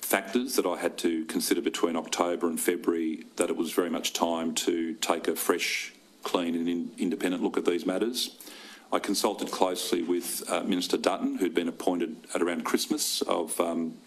factors that I had to consider between October and February, that it was very much time to take a fresh, clean and in, independent look at these matters. I consulted closely with uh, Minister Dutton, who'd been appointed at around Christmas of, um,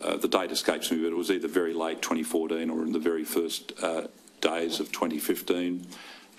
uh, the date escapes me, but it was either very late 2014 or in the very first uh, days of 2015.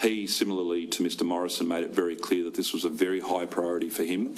He, similarly to Mr Morrison, made it very clear that this was a very high priority for him.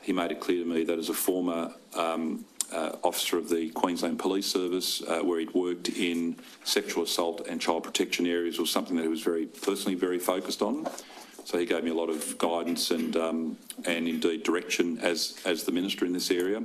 He made it clear to me that as a former um, uh, officer of the Queensland Police Service, uh, where he'd worked in sexual assault and child protection areas, was something that he was very personally very focused on. So he gave me a lot of guidance and um, and indeed direction as as the minister in this area.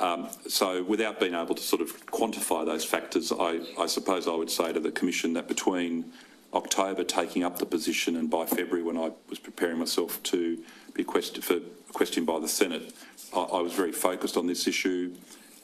Um, so without being able to sort of quantify those factors, I, I suppose I would say to the Commission that between October taking up the position, and by February, when I was preparing myself to be questioned for questioned by the Senate, I, I was very focused on this issue.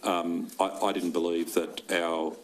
Um, I, I didn't believe that our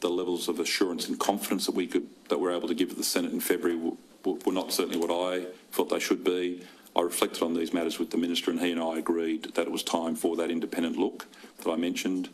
the levels of assurance and confidence that we could that we're able to give to the Senate in February were, were not certainly what I thought they should be. I reflected on these matters with the minister, and he and I agreed that it was time for that independent look that I mentioned.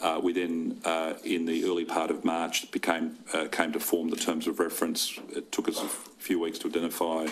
Uh, we then, uh, in the early part of March, became uh, came to form the terms of reference. It took us a few weeks to identify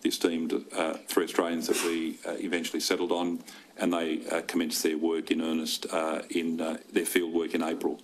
the esteemed uh, three Australians that we uh, eventually settled on, and they uh, commenced their work in earnest in their field work in April.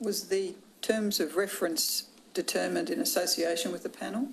Was the terms of reference determined in association with the panel?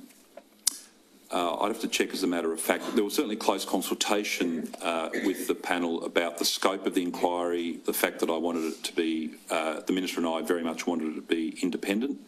Uh, I'd have to check as a matter of fact. There was certainly close consultation uh, with the panel about the scope of the inquiry, the fact that I wanted it to be, uh, the Minister and I very much wanted it to be independent,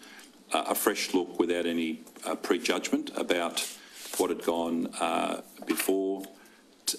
uh, a fresh look without any uh, prejudgment about what had gone uh, before,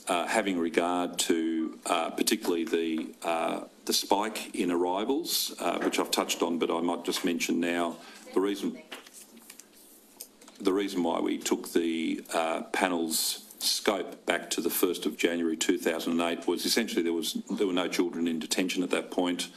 having regard to particularly the, the spike in arrivals, which I've touched on, but I might just mention now the reason the reason why we took the uh, panel's scope back to the 1st of January 2008 was essentially there was there were no children in detention at that point.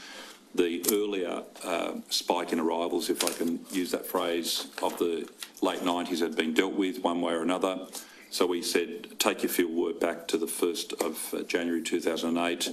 The earlier uh, spike in arrivals, if I can use that phrase, of the late 90s had been dealt with one way or another. So we said, take your field work back to the 1st of uh, January 2008,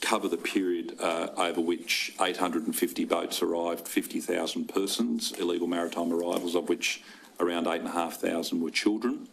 cover the period uh, over which 850 boats arrived, 50,000 persons, illegal maritime arrivals, of which around 8,500 were children.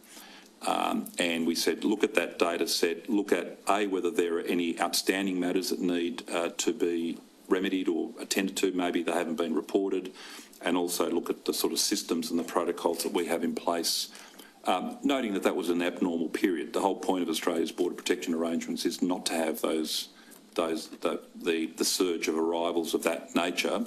Um, and we said, look at that data set, look at A, whether there are any outstanding matters that need uh, to be remedied or attended to, maybe they haven't been reported, and also look at the sort of systems and the protocols that we have in place. Um, noting that that was an abnormal period. The whole point of Australia's border protection arrangements is not to have those, those the, the, the surge of arrivals of that nature,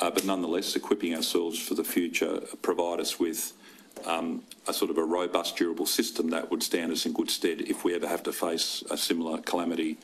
uh, but nonetheless equipping ourselves for the future provide us with um, a sort of a robust, durable system that would stand us in good stead if we ever have to face a similar calamity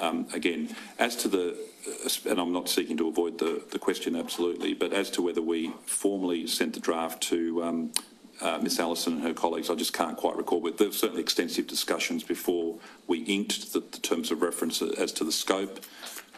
um, again. As to the, uh, and I'm not seeking to avoid the, the question absolutely, but as to whether we formally sent the draft to um, uh, Miss Allison and her colleagues, I just can't quite recall, but there were certainly extensive discussions before we inked the, the terms of reference as to the scope,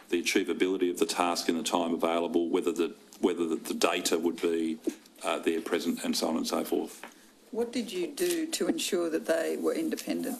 the achievability of the task in the time available, whether the, whether the, the data would be uh, there present and so on and so forth. What did you do to ensure that they were independent?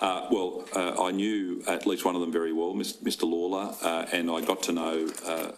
Uh, well, uh, I knew at least one of them very well, Mr. Lawler, uh, and I got to know uh,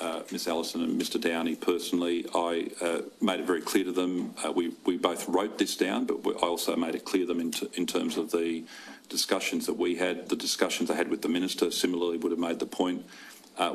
uh, Miss Allison and Mr. Downey personally. I uh, made it very clear to them. We we both wrote this down, but we, I also made it clear to them in, in terms of the discussions that we had, the discussions I had with the minister. Similarly, would have made the point.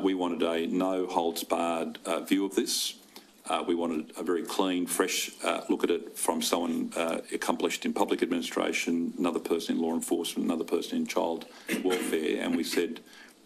We wanted a no holds barred view of this. Uh, we wanted a very clean, fresh uh, look at it from someone uh, accomplished in public administration, another person in law enforcement, another person in child welfare, and we said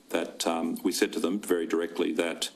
that um, we said to them very directly that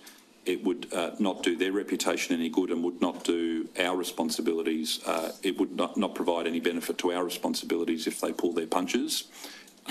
it would uh, not do their reputation any good and would not do our responsibilities. Uh, it would not, not provide any benefit to our responsibilities if they pull their punches.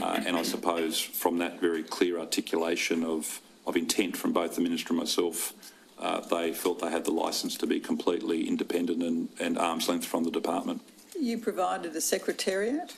Uh, and I suppose from that very clear articulation of, of intent from both the minister and myself, uh, they felt they had the licence to be completely independent and, and arm's length from the department. You provided a secretariat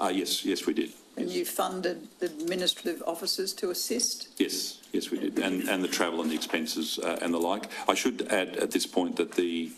Uh, yes, yes, we did. and you funded the administrative officers to assist. Yes, yes, we did, and and the travel and the expenses uh, and the like. I should add at this point that the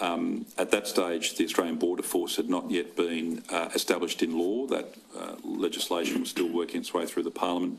um, at that stage the Australian Border Force had not yet been uh, established in law. That uh, legislation was still working its way through the Parliament,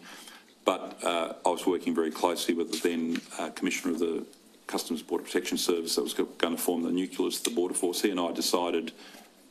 but uh, I was working very closely with the then uh, Commissioner of the Customs Border Protection Service that was going to form the nucleus of the Border Force. He and I decided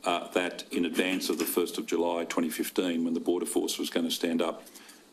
uh, that in advance of the 1st of July 2015, when the Border Force was going to stand up,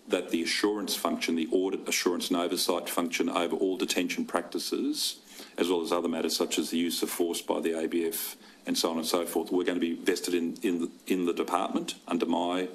that the assurance function, the audit, assurance and oversight function over all detention practices, as well as other matters such as the use of force by the ABF and so on and so forth, were going to be vested in, in, the, in the department under my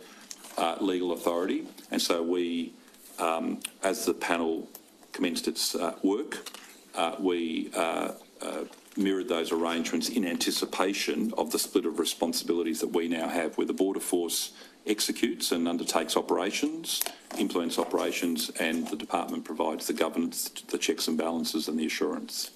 uh, legal authority. And so we, um, as the panel commenced its uh, work, uh, we uh, uh, mirrored those arrangements in anticipation of the split of responsibilities that we now have, where the Border Force executes and undertakes operations, implements operations, and the department provides the governance, the checks and balances, and the assurance.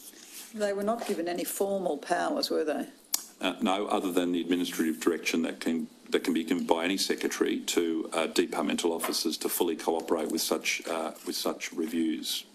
They were not given any formal powers, were they? Uh, no, other than the administrative direction that can that can be given by any secretary to uh, departmental officers to fully cooperate with such uh, with such reviews.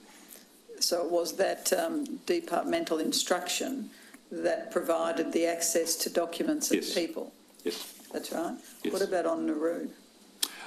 So it was that um, departmental instruction that provided the access to documents and Yes. people. Yes. That's right. Yes. What about on Nauru?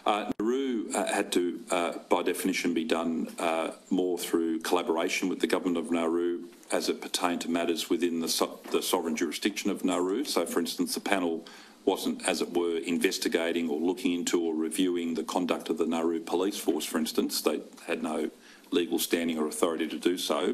Uh, Nauru uh, had to, uh, by definition, be done uh, more through collaboration with the government of Nauru as it pertained to matters within the, so- the sovereign jurisdiction of Nauru. So, for instance, the panel wasn't, as it were, investigating or looking into or reviewing the conduct of the Nauru police force, for instance. They had no legal standing or authority to do so,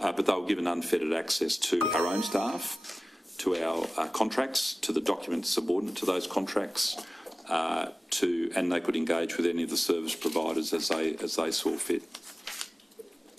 uh, but they were given unfettered access to our own staff, to our uh, contracts, to the documents subordinate to those contracts, uh, to, and they could engage with any of the service providers as they, as they saw fit.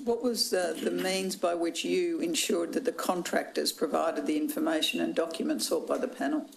What was the means by which you ensured that the contractors provided the information and documents sought by the panel?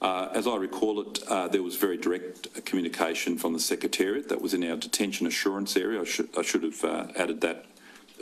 Uh, as I recall it, uh, there was very direct communication from the Secretariat that was in our detention assurance area. I should, I should have uh, added that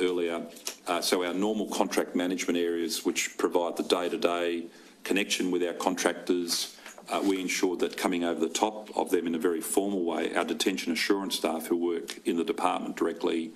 earlier. Uh, so our normal contract management areas, which provide the day-to-day connection with our contractors, uh, we ensured that coming over the top of them in a very formal way, our detention assurance staff who work in the department directly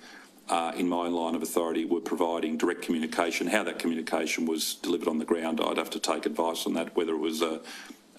uh, in my line of authority were providing direct communication. How that communication was delivered on the ground, I'd have to take advice on that, whether it was a,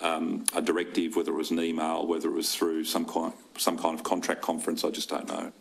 um, a directive, whether it was an email, whether it was through some kind, some kind of contract conference, I just don't know.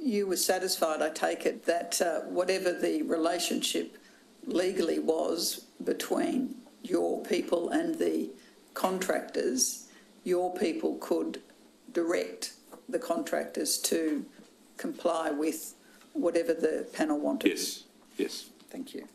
You were satisfied, I take it, that uh, whatever the relationship legally was between your people and the contractors, your people could direct the contractors to comply with whatever the panel wanted? Yes, yes. Thank you.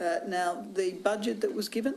Uh, now, the budget that was given?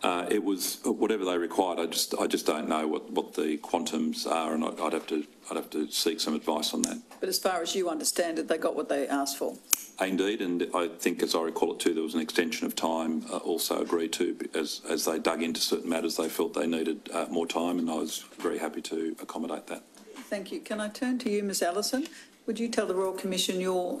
Uh, it was whatever they required. I just, I just don't know what, what the quantums are, and I'd, I'd have to, I'd have to seek some advice on that. But as far as you understand it, they got what they asked for. Indeed, and I think, as I recall it too, there was an extension of time uh, also agreed to as, as they dug into certain matters. They felt they needed uh, more time, and I was very happy to accommodate that. Thank you. Can I turn to you, Ms Allison? Would you tell the Royal Commission your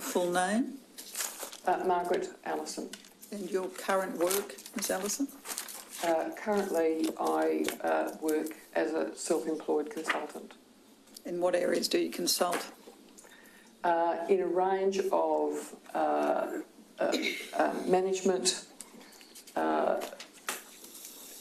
full name Uh, Margaret Allison. and your current work, Ms Allison? Uh, currently, I uh, work as a self-employed consultant In what areas do you consult? uh, in a range of uh, uh, uh, management, uh,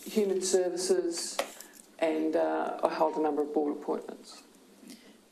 human services, and uh, I hold a number of board appointments.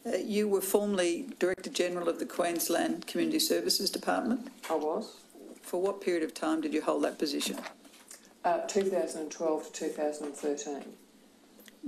Uh, you were formerly Director General of the Queensland Community Services Department. I was For what period of time did you hold that position? Uh, 2012 to 2013.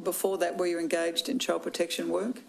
Before that, were you engaged in child protection work?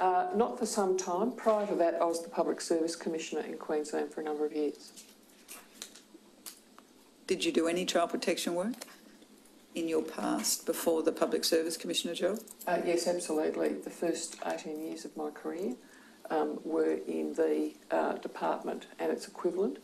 Uh, not for some time. Prior to that, I was the Public Service Commissioner in Queensland for a number of years. Did you do any child protection work in your past before the Public Service Commissioner job? Uh, yes, absolutely. The first 18 years of my career um, were in the uh, department and its equivalent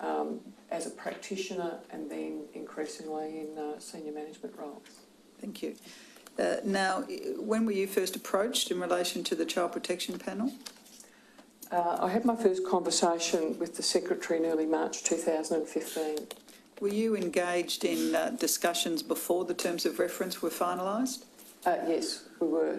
um, as a practitioner and then increasingly in uh, senior management roles. Thank you. Uh, now, when were you first approached in relation to the child protection panel? Uh, I had my first conversation with the Secretary in early March 2015. Were you engaged in uh, discussions before the terms of reference were finalised? Uh, yes, we were.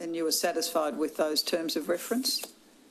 And you were satisfied with those terms of reference?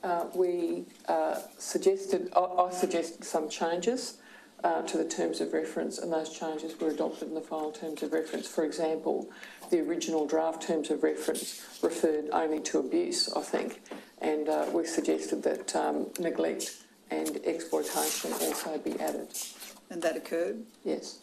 Uh, we uh, suggested, I, I suggested some changes uh, to the terms of reference, and those changes were adopted in the final terms of reference. For example, the original draft terms of reference referred only to abuse, I think, and uh, we suggested that um, neglect and exploitation also be added. And that occurred? Yes.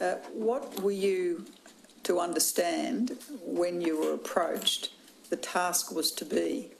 Uh, what were you to understand when you were approached the task was to be?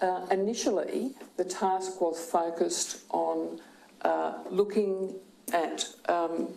Uh, initially, the task was focused on uh, looking at um,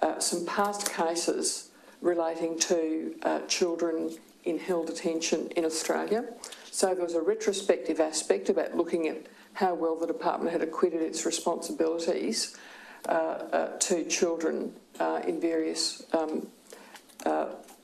uh, some past cases relating to uh, children in held detention in Australia. So there was a retrospective aspect about looking at how well the department had acquitted its responsibilities uh, uh, to children in various um,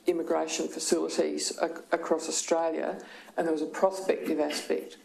immigration facilities ac- across Australia, and there was a prospective aspect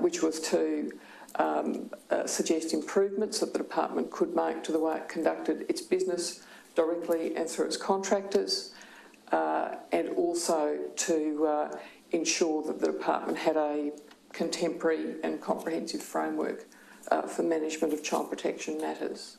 which was to um, uh, suggest improvements that the department could make to the way it conducted its business directly and through its contractors, uh, and also to uh, ensure that the department had a contemporary and comprehensive framework uh, for management of child protection matters.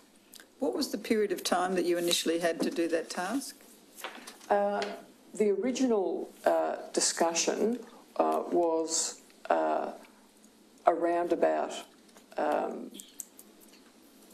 What was the period of time that you initially had to do that task? Uh, the original uh, discussion uh, was uh, around about um,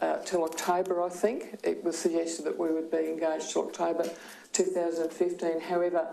uh, till October, I think. It was suggested that we would be engaged till October 2015. However,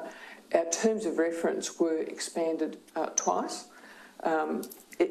our terms of reference were expanded uh, twice. Um,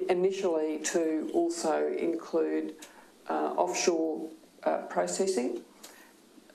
initially to also include uh, offshore uh, processing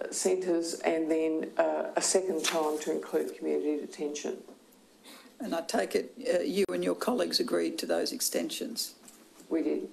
uh, centres and then uh, a second time to include community detention. And I take it uh, you and your colleagues agreed to those extensions. We did.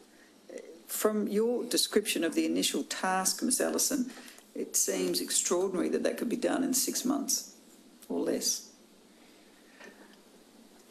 From your description of the initial task, Ms Allison, it seems extraordinary that that could be done in six months or less.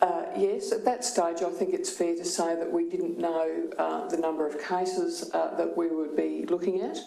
Uh, yes, at that stage, I think it's fair to say that we didn't know uh, the number of cases uh, that we would be looking at.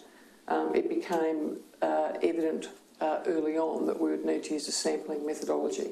Um, it became uh, evident uh, early on that we would need to use a sampling methodology.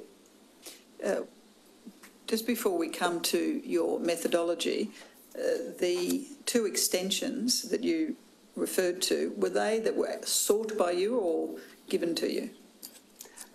Just before we come to your methodology, uh, the two extensions that you referred to, were they that were sought by you or given to you?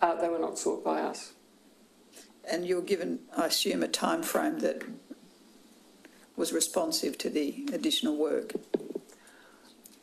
Uh, they were not sought by us. And you were given, I assume, a time frame that was responsive to the additional work.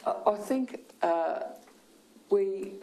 I think uh, we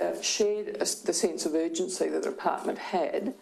uh, shared a the sense of urgency that the department had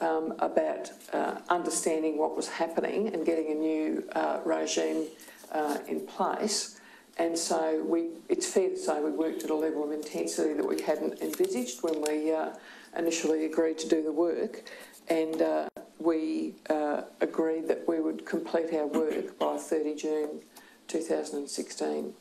um, about uh, understanding what was happening and getting a new uh, regime uh, in place. And so we, it's fair to say we worked at a level of intensity that we hadn't envisaged when we uh, initially agreed to do the work. And uh, we uh, agreed that we would complete our work by 30 June 2016.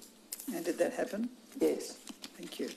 And did that happen? Yes, Thank you.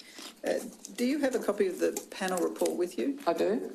Do you have a copy of the panel report with you? I do.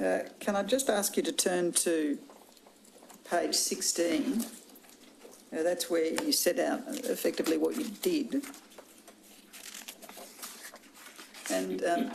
Uh, can I just ask you to turn to page 16? Uh, that's where you set out effectively what you did. And um,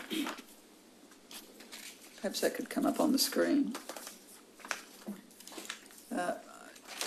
perhaps that could come up on the screen. Uh,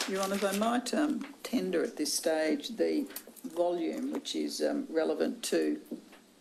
Your Honours, I might um, tender at this stage the volume which is um, relevant to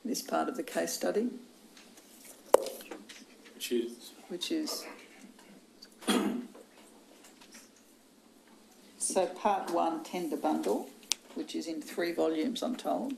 this part of the case study, Which is, which is So part one, tender bundle, which is in three volumes, I'm told.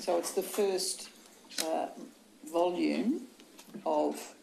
So it's the first uh, volume of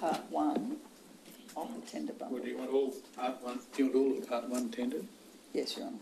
part one of the tender bundle. Well, do you want all part one, do you want all of part one tendered? Yes, Your Honour.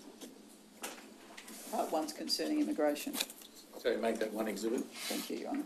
Part one's concerning immigration. So make that one exhibit? Thank you, Your Honour.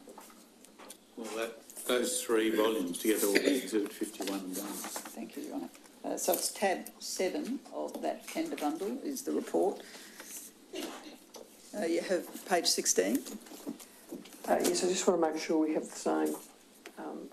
well, that, those three volumes together will be exhibit 51 and done. Thank you, Your Honour. Uh, so it's tab seven of that tender bundle is the report. Uh, you have page sixteen. Uh, yes, I just want to make sure we have the same. Um,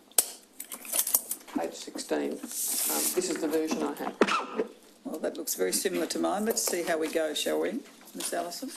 page 16. Um, this is the version I have. Well, that looks very similar to mine. Let's see how we go, shall we, Miss Allison?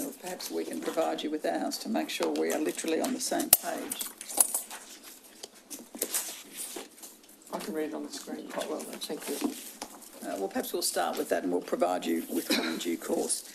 Well, perhaps we can provide you with ours to make sure we are literally on the same page. I can read it on the screen quite well, though. Thank you. Uh, well, perhaps we'll start with that and we'll provide you with one in due course.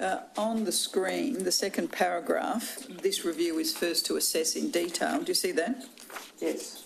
Uh, on the screen, the second paragraph, this review is first to assess in detail. Do you see that? Yes.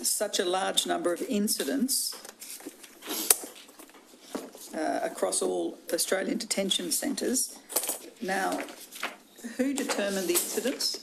such a large number of incidents uh, across all Australian detention centres. Now, who determined the incidents?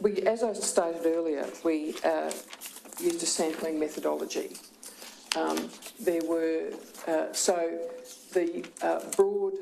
We, as I stated earlier, we uh, used a sampling methodology. Um, there were, uh, so the uh, broad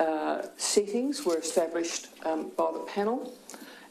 uh, settings were established um, by the panel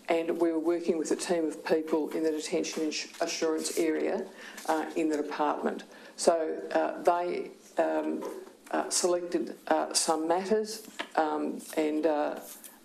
and we were working with a team of people in the detention assurance area uh, in the department. So uh, they um, uh, selected uh, some matters um, and uh,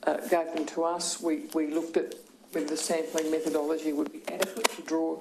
uh, gave them to us. We, we looked at whether the sampling methodology would be adequate to draw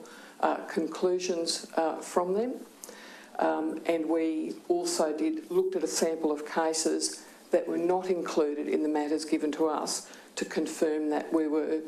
conclusions from them. Um, and we also did looked at a sample of cases that were not included in the matters given to us to confirm that we were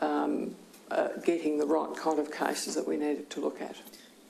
um, uh, getting the right kind of cases that we needed to look at.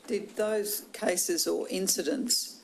Did those cases or incidents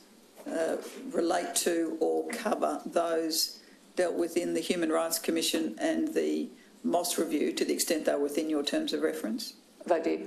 uh, relate to or cover those dealt with in the Human Rights Commission and the Moss Review to the extent they were within your terms of reference? They did,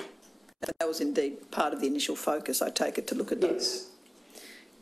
And That was indeed part of the initial focus, I take it, to look at those. yes.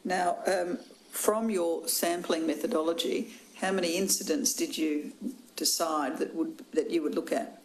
Now, um, from your sampling methodology, how many incidents did you decide that would that you would look at?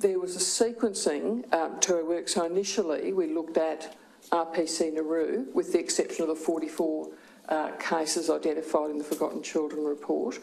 There was a sequencing um, to our work. So initially we looked at RPC Nauru, with the exception of the 44 uh, cases identified in the Forgotten Children report.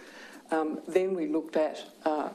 Um, then we looked at uh,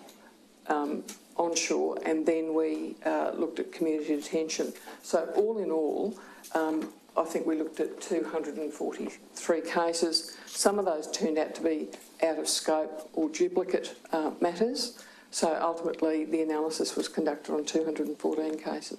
um, onshore, and then we uh, looked at community detention. So all in all, um, I think we looked at 243 cases. Some of those turned out to be out of scope or duplicate uh, matters. So ultimately, the analysis was conducted on 214 cases.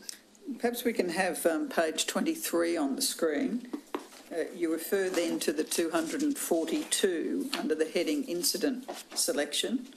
Perhaps we can have um, page 23 on the screen. Uh, you refer then to the 242 under the heading incident selection.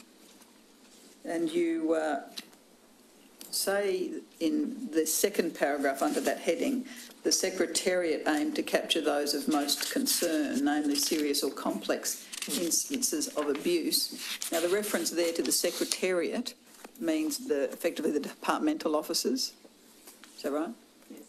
And you uh, say in the second paragraph under that heading, the Secretariat aimed to capture those of most concern, namely serious or complex instances of abuse. Now, the reference there to the Secretariat means the, effectively the departmental officers. Is that right? Yes.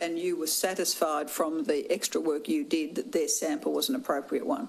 And you were satisfied from the extra work you did that their sample was an appropriate one?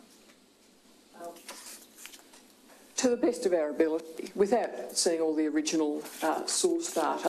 To the best of our ability, without seeing all the original uh, source data,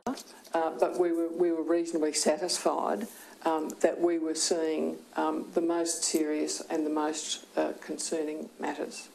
uh, but we were, we were reasonably satisfied um, that we were seeing um, the most serious and the most uh, concerning matters.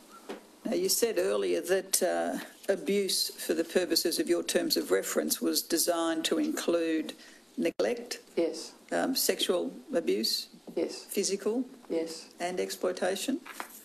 Now, you said earlier that uh, abuse, for the purposes of your terms of reference, was designed to include neglect, Yes, um, sexual abuse, yes, physical, yes, and exploitation.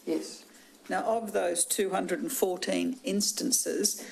yes. Now, of those 214 instances,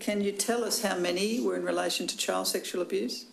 can you tell us how many were in relation to child sexual abuse?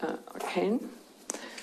Uh, I can.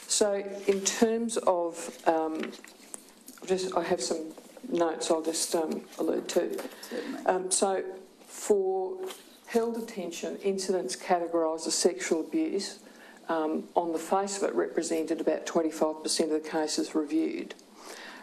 So, in terms of, um, just I have some notes I'll just um, allude to. Um, so, for held detention, incidents categorised as sexual abuse, um, on the face of it, represented about 25% of the cases reviewed.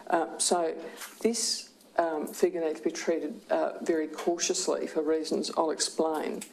Uh, so, this um, figure needs to be treated uh, very cautiously for reasons I'll explain.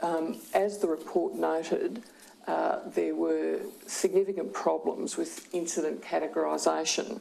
Um, as the report noted, uh, there were significant problems with incident categorisation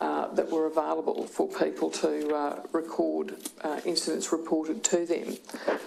uh, that were available for people to uh, record uh, incidents reported to them.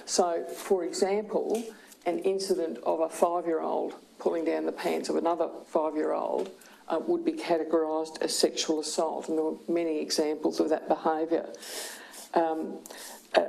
So, for example, an incident of a five year old pulling down the pants of another five year old uh, would be categorised as sexual assault, and there were many examples of that behaviour. Um,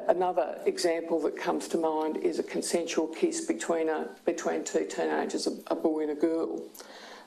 another example that comes to mind is a consensual kiss between a, between two teenagers, a, a boy and a girl.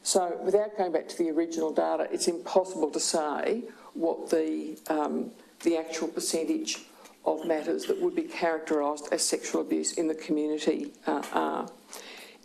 So, without going back to the original data, it's impossible to say what the um, the actual percentage of matters that would be characterised as sexual abuse in the community uh, are.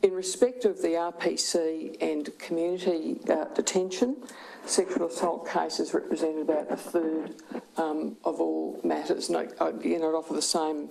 In respect of the RPC and community uh, detention, sexual assault cases represented about a third um, of all matters. No, again, I'd offer the same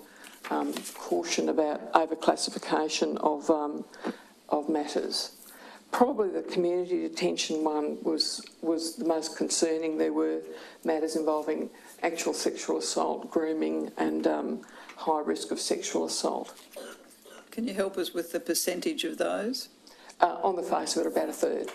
um, caution about overclassification of, um, of matters. Probably the community detention one was, was the most concerning. There were matters involving actual sexual assault, grooming, and um, high risk of sexual assault. Can you help us with the percentage of those? Uh, on the face of it, about a third.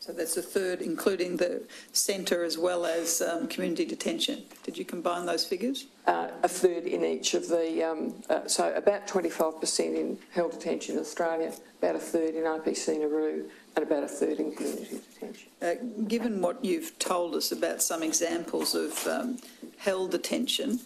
So that's the third, including the centre as well as um, community detention. Did you combine those figures? Uh, a third in each of the, um, uh, so about 25% in held detention in Australia, about a third in RPC Nauru, and about a third in community detention. Uh, given what you've told us about some examples of um, held detention,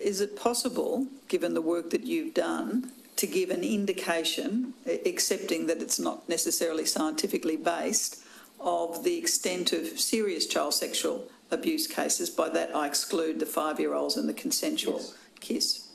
is it possible, given the work that you've done, to give an indication, accepting that it's not necessarily scientifically based, of the extent of serious child sexual abuse cases? By that, I exclude the five-year-olds and the consensual Yes. kiss.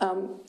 Um,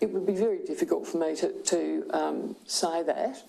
it would be very difficult for me to, to um, say that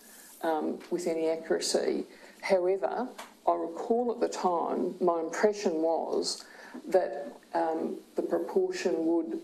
um, with any accuracy. However, I recall at the time my impression was that um, the proportion would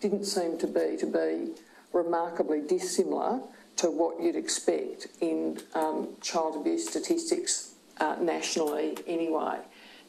didn't seem to be to be remarkably dissimilar to what you'd expect in um, child abuse statistics uh, nationally anyway.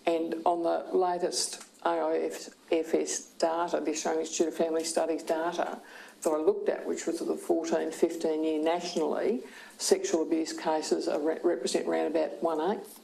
And on the latest AIFS data, the Australian Institute of Family Studies data that I looked at, which was the 14 15 year nationally, sexual abuse cases re- represent around about one eighth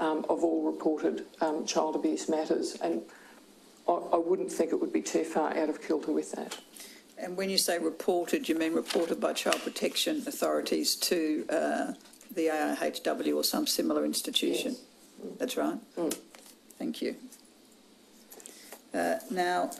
um, of all reported um, child abuse matters. And I, I wouldn't think it would be too far out of kilter with that. And when you say reported, you mean reported by child protection authorities to uh, the AIHW or some similar institution? That's right? Thank you. Uh, now,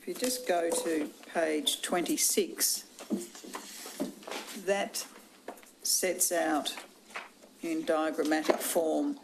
if you just go to page 26, that sets out in diagrammatic form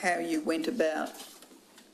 how you went about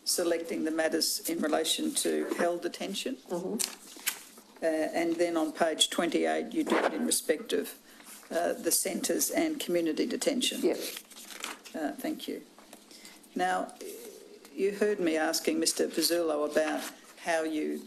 selecting the matters in relation to held detention. Uh, and then on page 28, you do it in respect of uh, the centres and community detention. Yep. Uh, thank you. Now, you heard me asking Mr Pezzullo about how you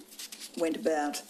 went about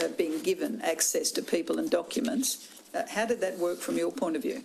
uh, being given access to people and documents. Uh, how did that work from your point of view?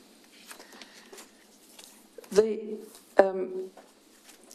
The, um,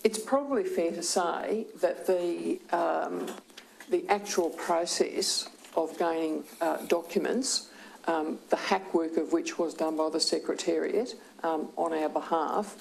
it's probably fair to say that the, um, the actual process of gaining uh, documents, um, the hack work of which was done by the Secretariat um, on our behalf,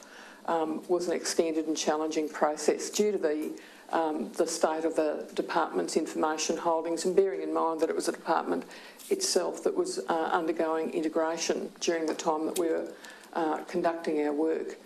um, was an extended and challenging process due to the um, the state of the department's information holdings, and bearing in mind that it was a department itself that was uh, undergoing integration during the time that we were uh, conducting our work.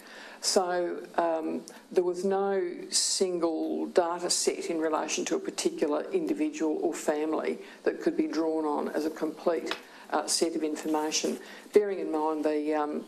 So um, there was no single data set in relation to a particular individual or family that could be drawn on as a complete uh, set of information. Bearing in mind the um,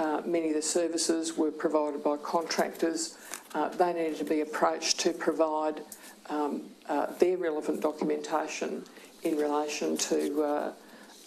uh, many of the services were provided by contractors, uh, they needed to be approached to provide um, uh, their relevant documentation in relation to uh,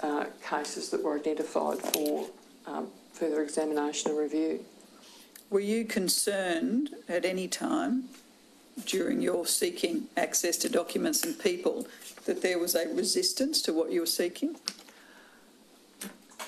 uh, cases that were identified for um, further examination and review. Were you concerned at any time during your seeking access to documents and people that there was a resistance to what you were seeking?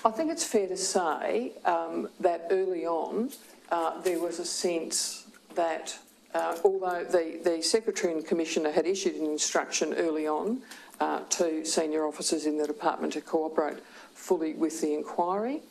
I think it's fair to say um, that early on uh, there was a sense that uh, although the, the Secretary and Commissioner had issued an instruction early on uh, to senior officers in the department to cooperate fully with the inquiry,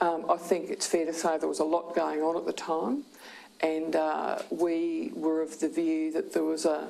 um, I think it's fair to say there was a lot going on at the time, and uh, we were of the view that there was a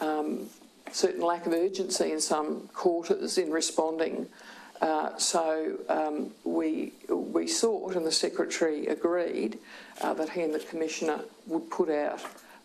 um, certain lack of urgency in some quarters in responding. Uh, so um, we we sought, and the secretary agreed uh, that he and the commissioner would put out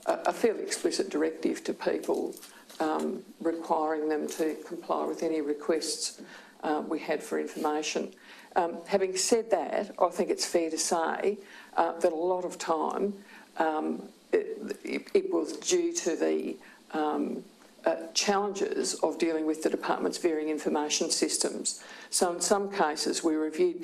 a, a fairly explicit directive to people um, requiring them to comply with any requests uh, we had for information. Um, having said that, I think it's fair to say uh, that a lot of time um, it, it, was due to the um, uh, challenges of dealing with the department's varying information systems. So in some cases, we reviewed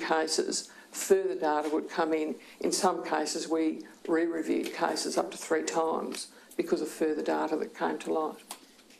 cases, further data would come in. In some cases, we re-reviewed cases up to three times because of further data that came to light.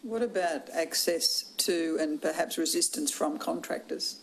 What about access to and perhaps resistance from contractors?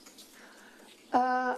Uh,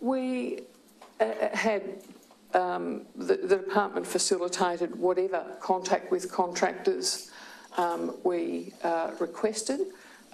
we uh, had um, the, the, department facilitated whatever contact with contractors um, we uh, requested.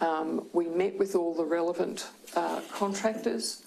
Um, we met with all the relevant uh, contractors.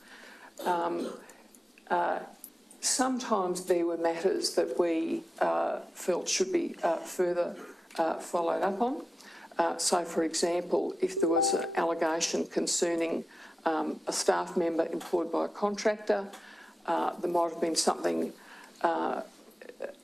Um, uh, sometimes there were matters that we uh, felt should be uh, further uh, followed up on. Uh, so, for example, if there was an allegation concerning um, a staff member employed by a contractor, uh, there might have been something uh,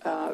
uh,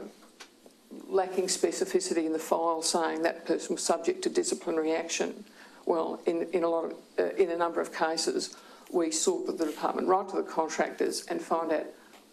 lacking specificity in the file saying that person was subject to disciplinary action. Well, in, in, a, lot of, uh, in a number of cases, we sought that the department write to the contractors and find out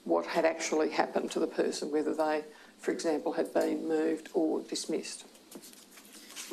what had actually happened to the person, whether they, for example, had been moved or dismissed.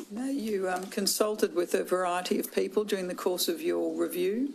Now, you um, consulted with a variety of people during the course of your review.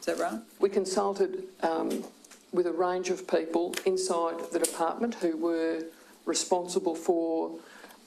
Is that right? We consulted um, with a range of people inside the department who were responsible for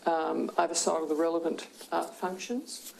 um, oversight of the relevant uh, functions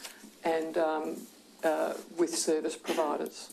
and um, uh, with service providers.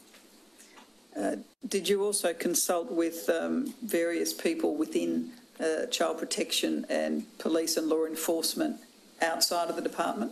Did you also consult with um, various people within uh, child protection and police and law enforcement outside of the department?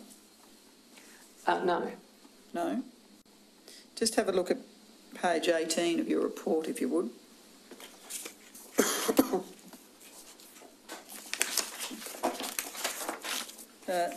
Uh, no, No? Just have a look at page 18 of your report, if you would. Uh,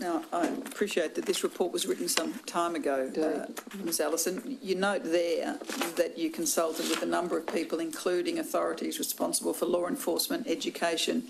Now, I appreciate that this report was written some time ago, uh, Ms Allison. You note there that you consulted with a number of people, including authorities responsible for law enforcement, education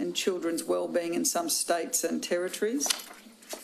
and children's wellbeing in some states and territories.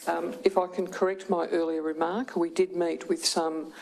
Um, if I can correct my earlier remark, we did meet with some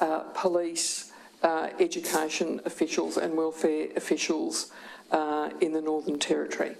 uh, police, uh, education officials and welfare officials uh, in the Northern Territory.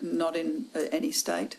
not in uh, any state.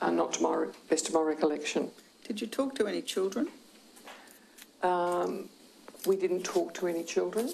Uh, not to my best of my recollection. Did you talk to any children? Um, we didn't talk to any children,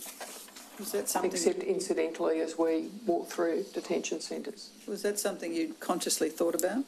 Was that something? except incidentally as we walked through detention centres. Was that something you consciously thought about?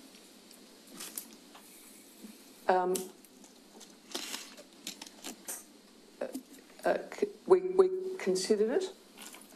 Um, uh, c- we, we considered it,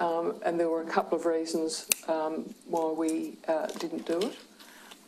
um, and there were a couple of reasons um, why we uh, didn't do it.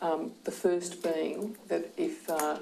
Um, the first being that if uh,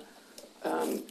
um,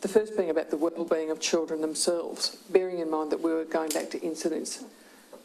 the first being about the well-being of children themselves, bearing in mind that we were going back to incidents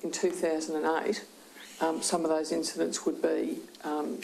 in 2008. Um, some of those incidents would be um,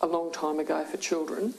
a long time ago for children,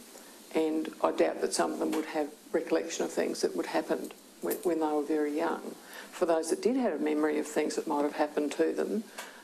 and I doubt that some of them would have recollection of things that would happen when, when they were very young. For those that did have a memory of things that might have happened to them,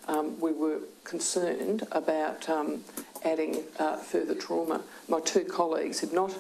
um, we were concerned about um, adding uh, further trauma. My two colleagues had not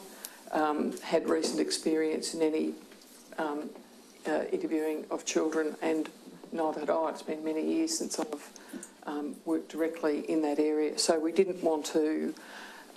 um, had recent experience in any um, uh, interviewing of children, and neither had I. It's been many years since I've um, worked directly in that area, so we didn't want to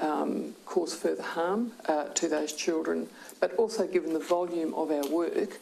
um, cause further harm uh, to those children. But also, given the volume of our work,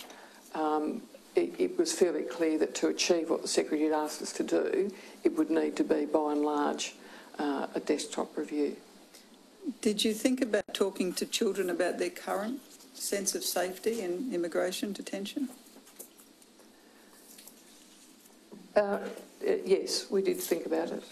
it, was fairly clear that to achieve what the Secretary had asked us to do, it would need to be, by and large, uh, a desktop review. Did you think about talking to children about their current sense of safety in immigration detention? Uh, uh, yes, we did think about it.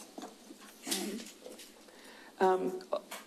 Um,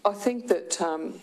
I think that, um,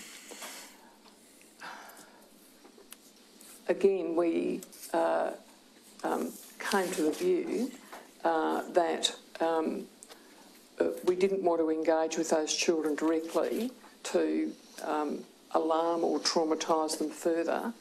again, we uh, um, came to the view uh, that um, uh, we didn't want to engage with those children directly to um, alarm or traumatise them further.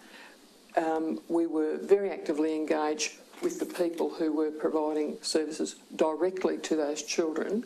Um, we were very actively engaged with the people who were providing services directly to those children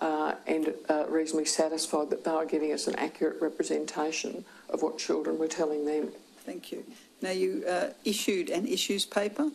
uh, and uh, reasonably satisfied that they were giving us an accurate representation of what children were telling them. Thank you. Now, you uh, issued an issues paper.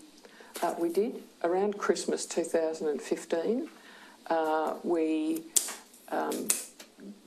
Uh, we did around Christmas 2015. Uh, we um,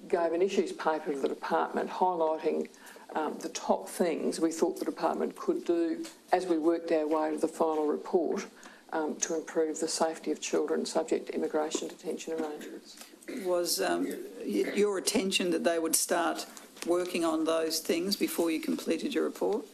gave an issues paper to the department highlighting um, the top things we thought the department could do as we worked our way to the final report um, to improve the safety of children subject to immigration detention arrangements. Was um, your attention that they would start working on those things before you completed your report?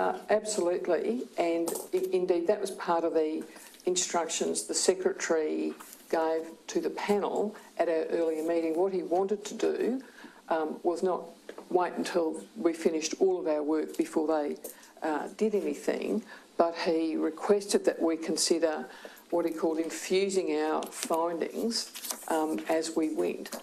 Uh, absolutely, and indeed that was part of the instructions the secretary gave to the panel at our earlier meeting. What he wanted to do um, was not wait until we finished all of our work before they uh, did anything, but he requested that we consider what he called infusing our findings um, as we went,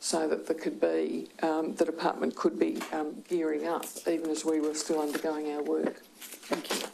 so that there could be um, the department could be um, gearing up even as we were still undergoing our work. Thank you.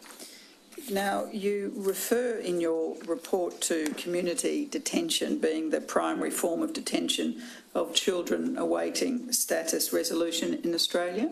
Now, you refer in your report to community detention being the primary form of detention of children awaiting status resolution in Australia.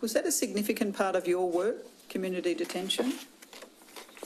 Was that a significant part of your work, community detention?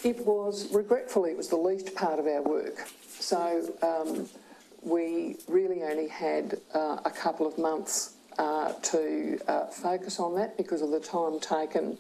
It was, regretfully, it was the least part of our work. So um, we really only had uh, a couple of months uh, to uh, focus on that because of the time taken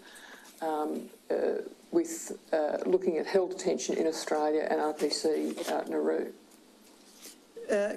um, uh, with uh, looking at held detention in Australia and RPC uh, Nauru.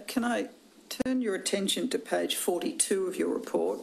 Can I turn your attention to page 42 of your report?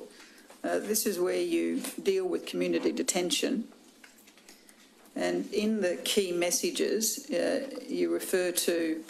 This is where you deal with community detention. And in the key messages, you refer to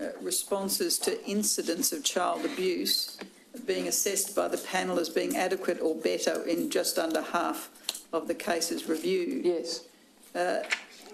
uh, responses to incidents of child abuse being assessed by the panel as being adequate or better in just under half of the cases reviewed. Yes,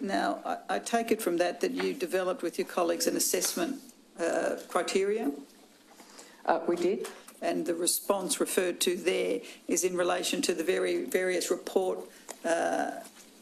Now, I, I take it from that that you developed with your colleagues an assessment uh, criteria, uh, we did. and the response referred to there is in relation to the very various report uh,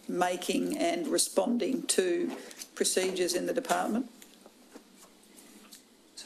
making and responding to procedures in the department.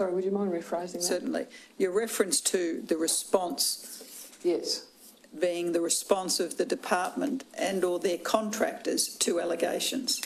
Sorry, would you mind rephrasing that? Certainly, your reference to the response Yes, being the response of the department and/or their contractors to allegations.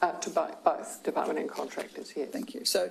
uh, to both, both department and contractors, yes. Thank you. So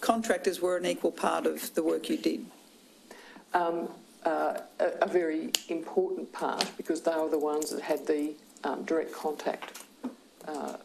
contractors were an equal part of the work you did. um, uh, a, a very important part because they were the ones that had the um, direct contact uh,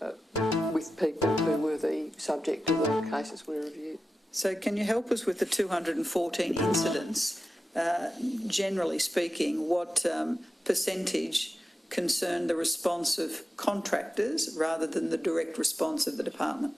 uh, with people who were the subject of the cases we reviewed. So can you help us with the 214 incidents? Uh, generally speaking, what um, percentage concerned the response of contractors rather than the direct response of the department?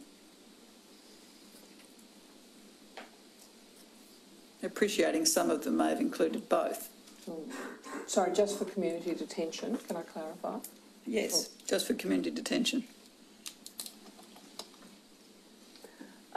Appreciating some of them may have included both. Sorry, just for community detention, can I clarify? Yes, just for community detention.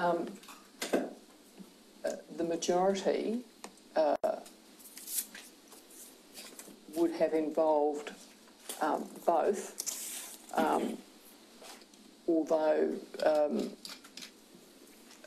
Um, the majority uh, would have involved um, both, um, although um,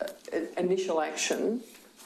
uh, initial action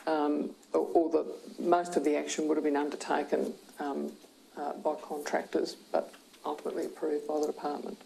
um, or, or the most of the action would have been undertaken um, uh, by contractors, but ultimately approved by the department.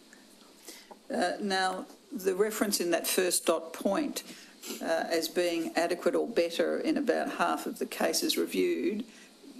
Uh, now, the reference in that first dot point uh, as being adequate or better in about half of the cases reviewed,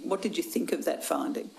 what did you think of that finding?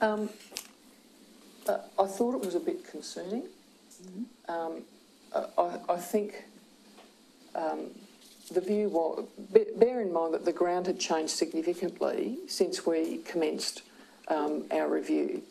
Um, uh, I thought it was a bit concerning. Um, uh, I, I think um, the view was, bear in mind that the ground had changed significantly since we commenced um, our review.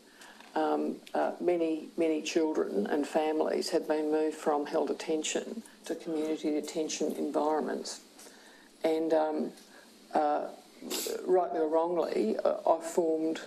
Um, uh, many, many children and families had been moved from held detention to community detention environments. And um, uh, rightly or wrongly, uh, I formed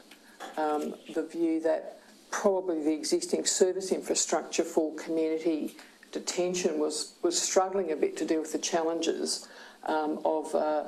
um, the view that probably the existing service infrastructure for community detention was, was struggling a bit to deal with the challenges um, of uh,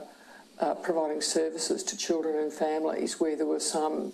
uh, providing services to children and families where there were some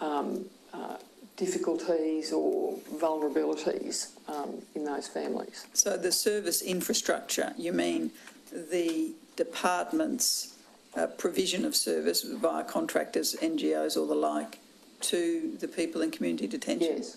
um, uh, difficulties or vulnerabilities um, in those families. So the service infrastructure, you mean the department's uh, provision of service via contractors, NGOs or the like to the people in community detention? Yes.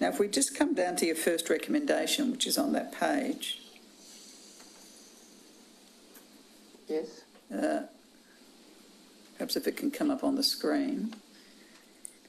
Now, if we just come down to your first recommendation, which is on that page, Yes. uh, perhaps if it can come up on the screen,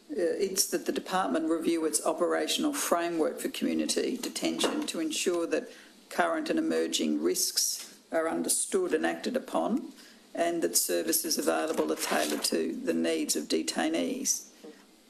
it's that the department review its operational framework for community detention to ensure that current and emerging risks are understood and acted upon and that services available are tailored to the needs of detainees.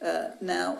Uh, now,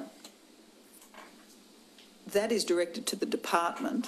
that is directed to the department.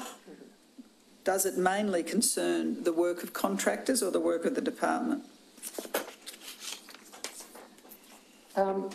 Does it mainly concern the work of contractors or the work of the department? Um,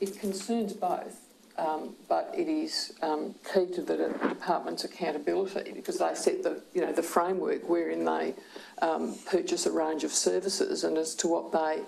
it concerns both, um, but it is um, key to the department's accountability because they set the, you know, the framework wherein they um, purchase a range of services and as to what they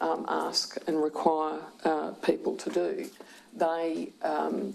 um, ask and require uh, people to do. They um,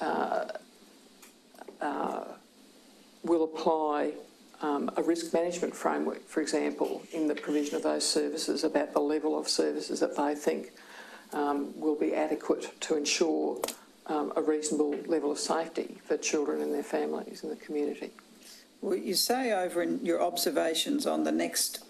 uh, uh, will apply um, a risk management framework, for example, in the provision of those services about the level of services that they think um, will be adequate to ensure um, a reasonable level of safety for children and their families in the community. Well, you say over in your observations on the next,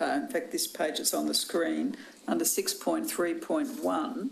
in fact, this page is on the screen, under 6.3.1,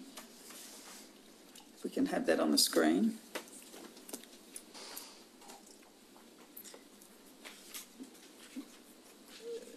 if we can have that on the screen.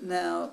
Now,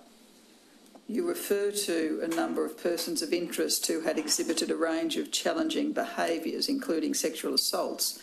you refer to a number of persons of interest who had exhibited a range of challenging behaviours, including sexual assaults.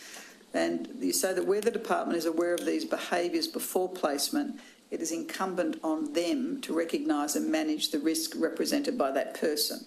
And you say that where the department is aware of these behaviours before placement, it is incumbent on them to recognise and manage the risk represented by that person.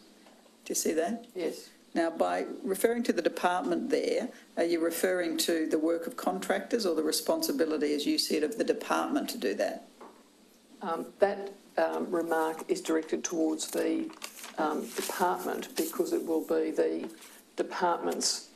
Do you see that? Yes. Now, by referring to the department there, are you referring to the work of contractors or the responsibility, as you see it, of the department to do that? Um, that um, remark is directed towards the um, department because it will be the department's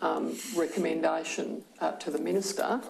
um, recommendation uh, to the minister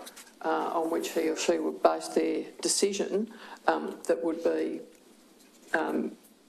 uh, on which he or she would base their decision um, that would be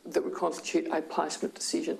that would constitute a placement decision.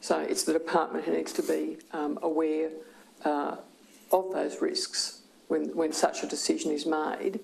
So it's the department who needs to be um, aware uh, of those risks when, when such a decision is made.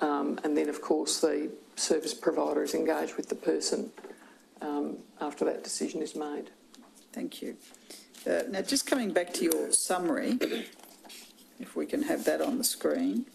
Um, and then, of course, the service provider is engaged with the person um, after that decision is made. Thank you. Uh, now, just coming back to your summary, if we can have that on the screen.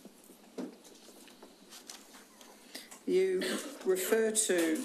You refer to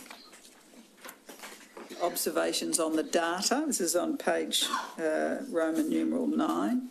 observations on the data. This is on page uh, Roman numeral 9.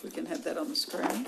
If we can have that on the screen.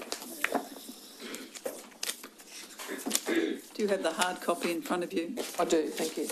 Do you have the hard copy in front of you? I do, thank you.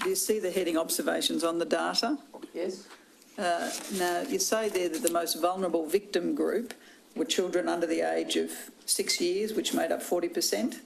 Do you see the heading observations on the data? Yes? Uh, now, you say there that the most vulnerable victim group were children under the age of six years, which made up 40%, percent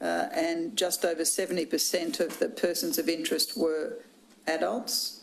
uh, and just over 70% of the persons of interest were adults.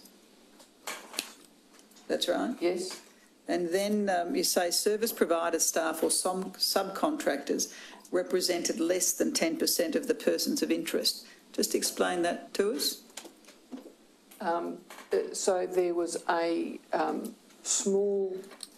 That's right. Yes? And then um, you say service provider staff or some subcontractors represented less than 10% of the persons of interest. Just explain that to us. Um, uh, so there was a um, small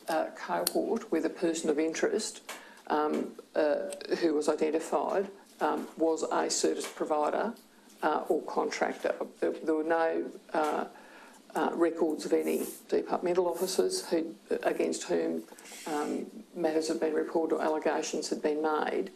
uh, cohort where the person of interest um, uh, who was identified um, was a service provider uh, or contractor. There, there were no uh, records of any departmental officers who, against whom um, matters had been reported or allegations had been made.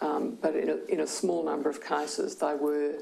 Um, but in a, in a, small number of cases, they were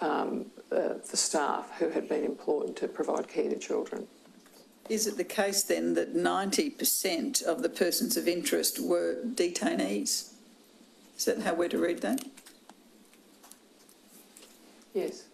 um, uh, the staff who had been employed to provide care to children. Is it the case then that 90% of the persons of interest were detainees? Is that how we're to read that? Yes.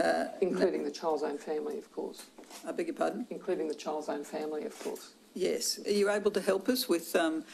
Uh, including the child's own family, of course. I beg your pardon? Including the child's own family, of course. Yes. Are you able to help us with, um,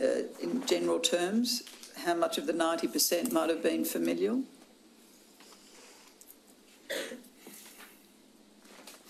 uh, in general terms, how much of the 90% might have been familial?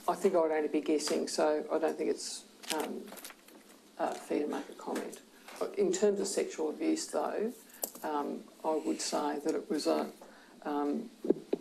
I think I would only be guessing, so I don't think it's um, uh, fair to make a comment. In terms of sexual abuse, though, um, I would say that it was a, um,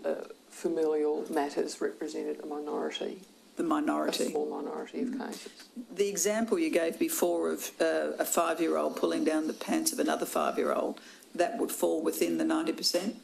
a familial matters represented a minority. The minority. A small minority of cases. The example you gave before of uh, a five-year-old pulling down the pants of another five-year-old, that would fall within the 90%?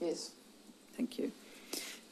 Yes. Thank you.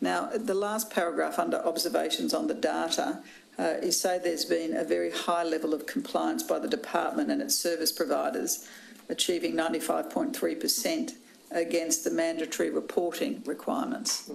Now, the last paragraph under observations on the data uh, is say there's been a very high level of compliance by the department and its service providers, achieving 95.3% against the mandatory reporting requirements.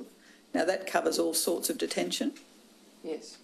Now, that covers all sorts of detention. Yes.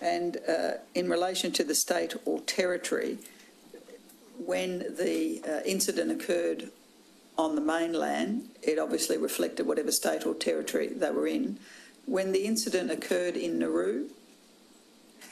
And uh, in relation to the state or territory, when the uh, incident occurred on the mainland, it obviously reflected whatever state or territory they were in. When the incident occurred in Nauru,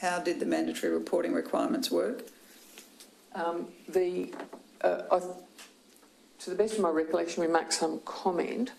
how did the mandatory reporting requirements work? Um, the, uh, I, to the best of my recollection, we make some comment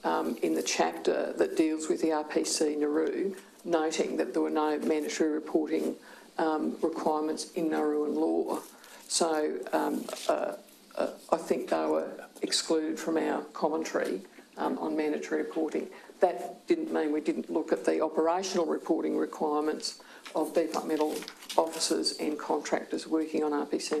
um, in the chapter that deals with the RPC Nauru, noting that there were no mandatory reporting um, requirements in Nauruan law. So um, uh, uh, I think they were excluded from our commentary um, on mandatory reporting. That didn't mean we didn't look at the operational reporting requirements of departmental officers and contractors working on RPC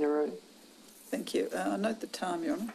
Nauru. Thank you. Uh, I note the time, Your Honour.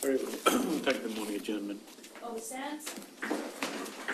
Very well. Take the morning adjournment. All stands.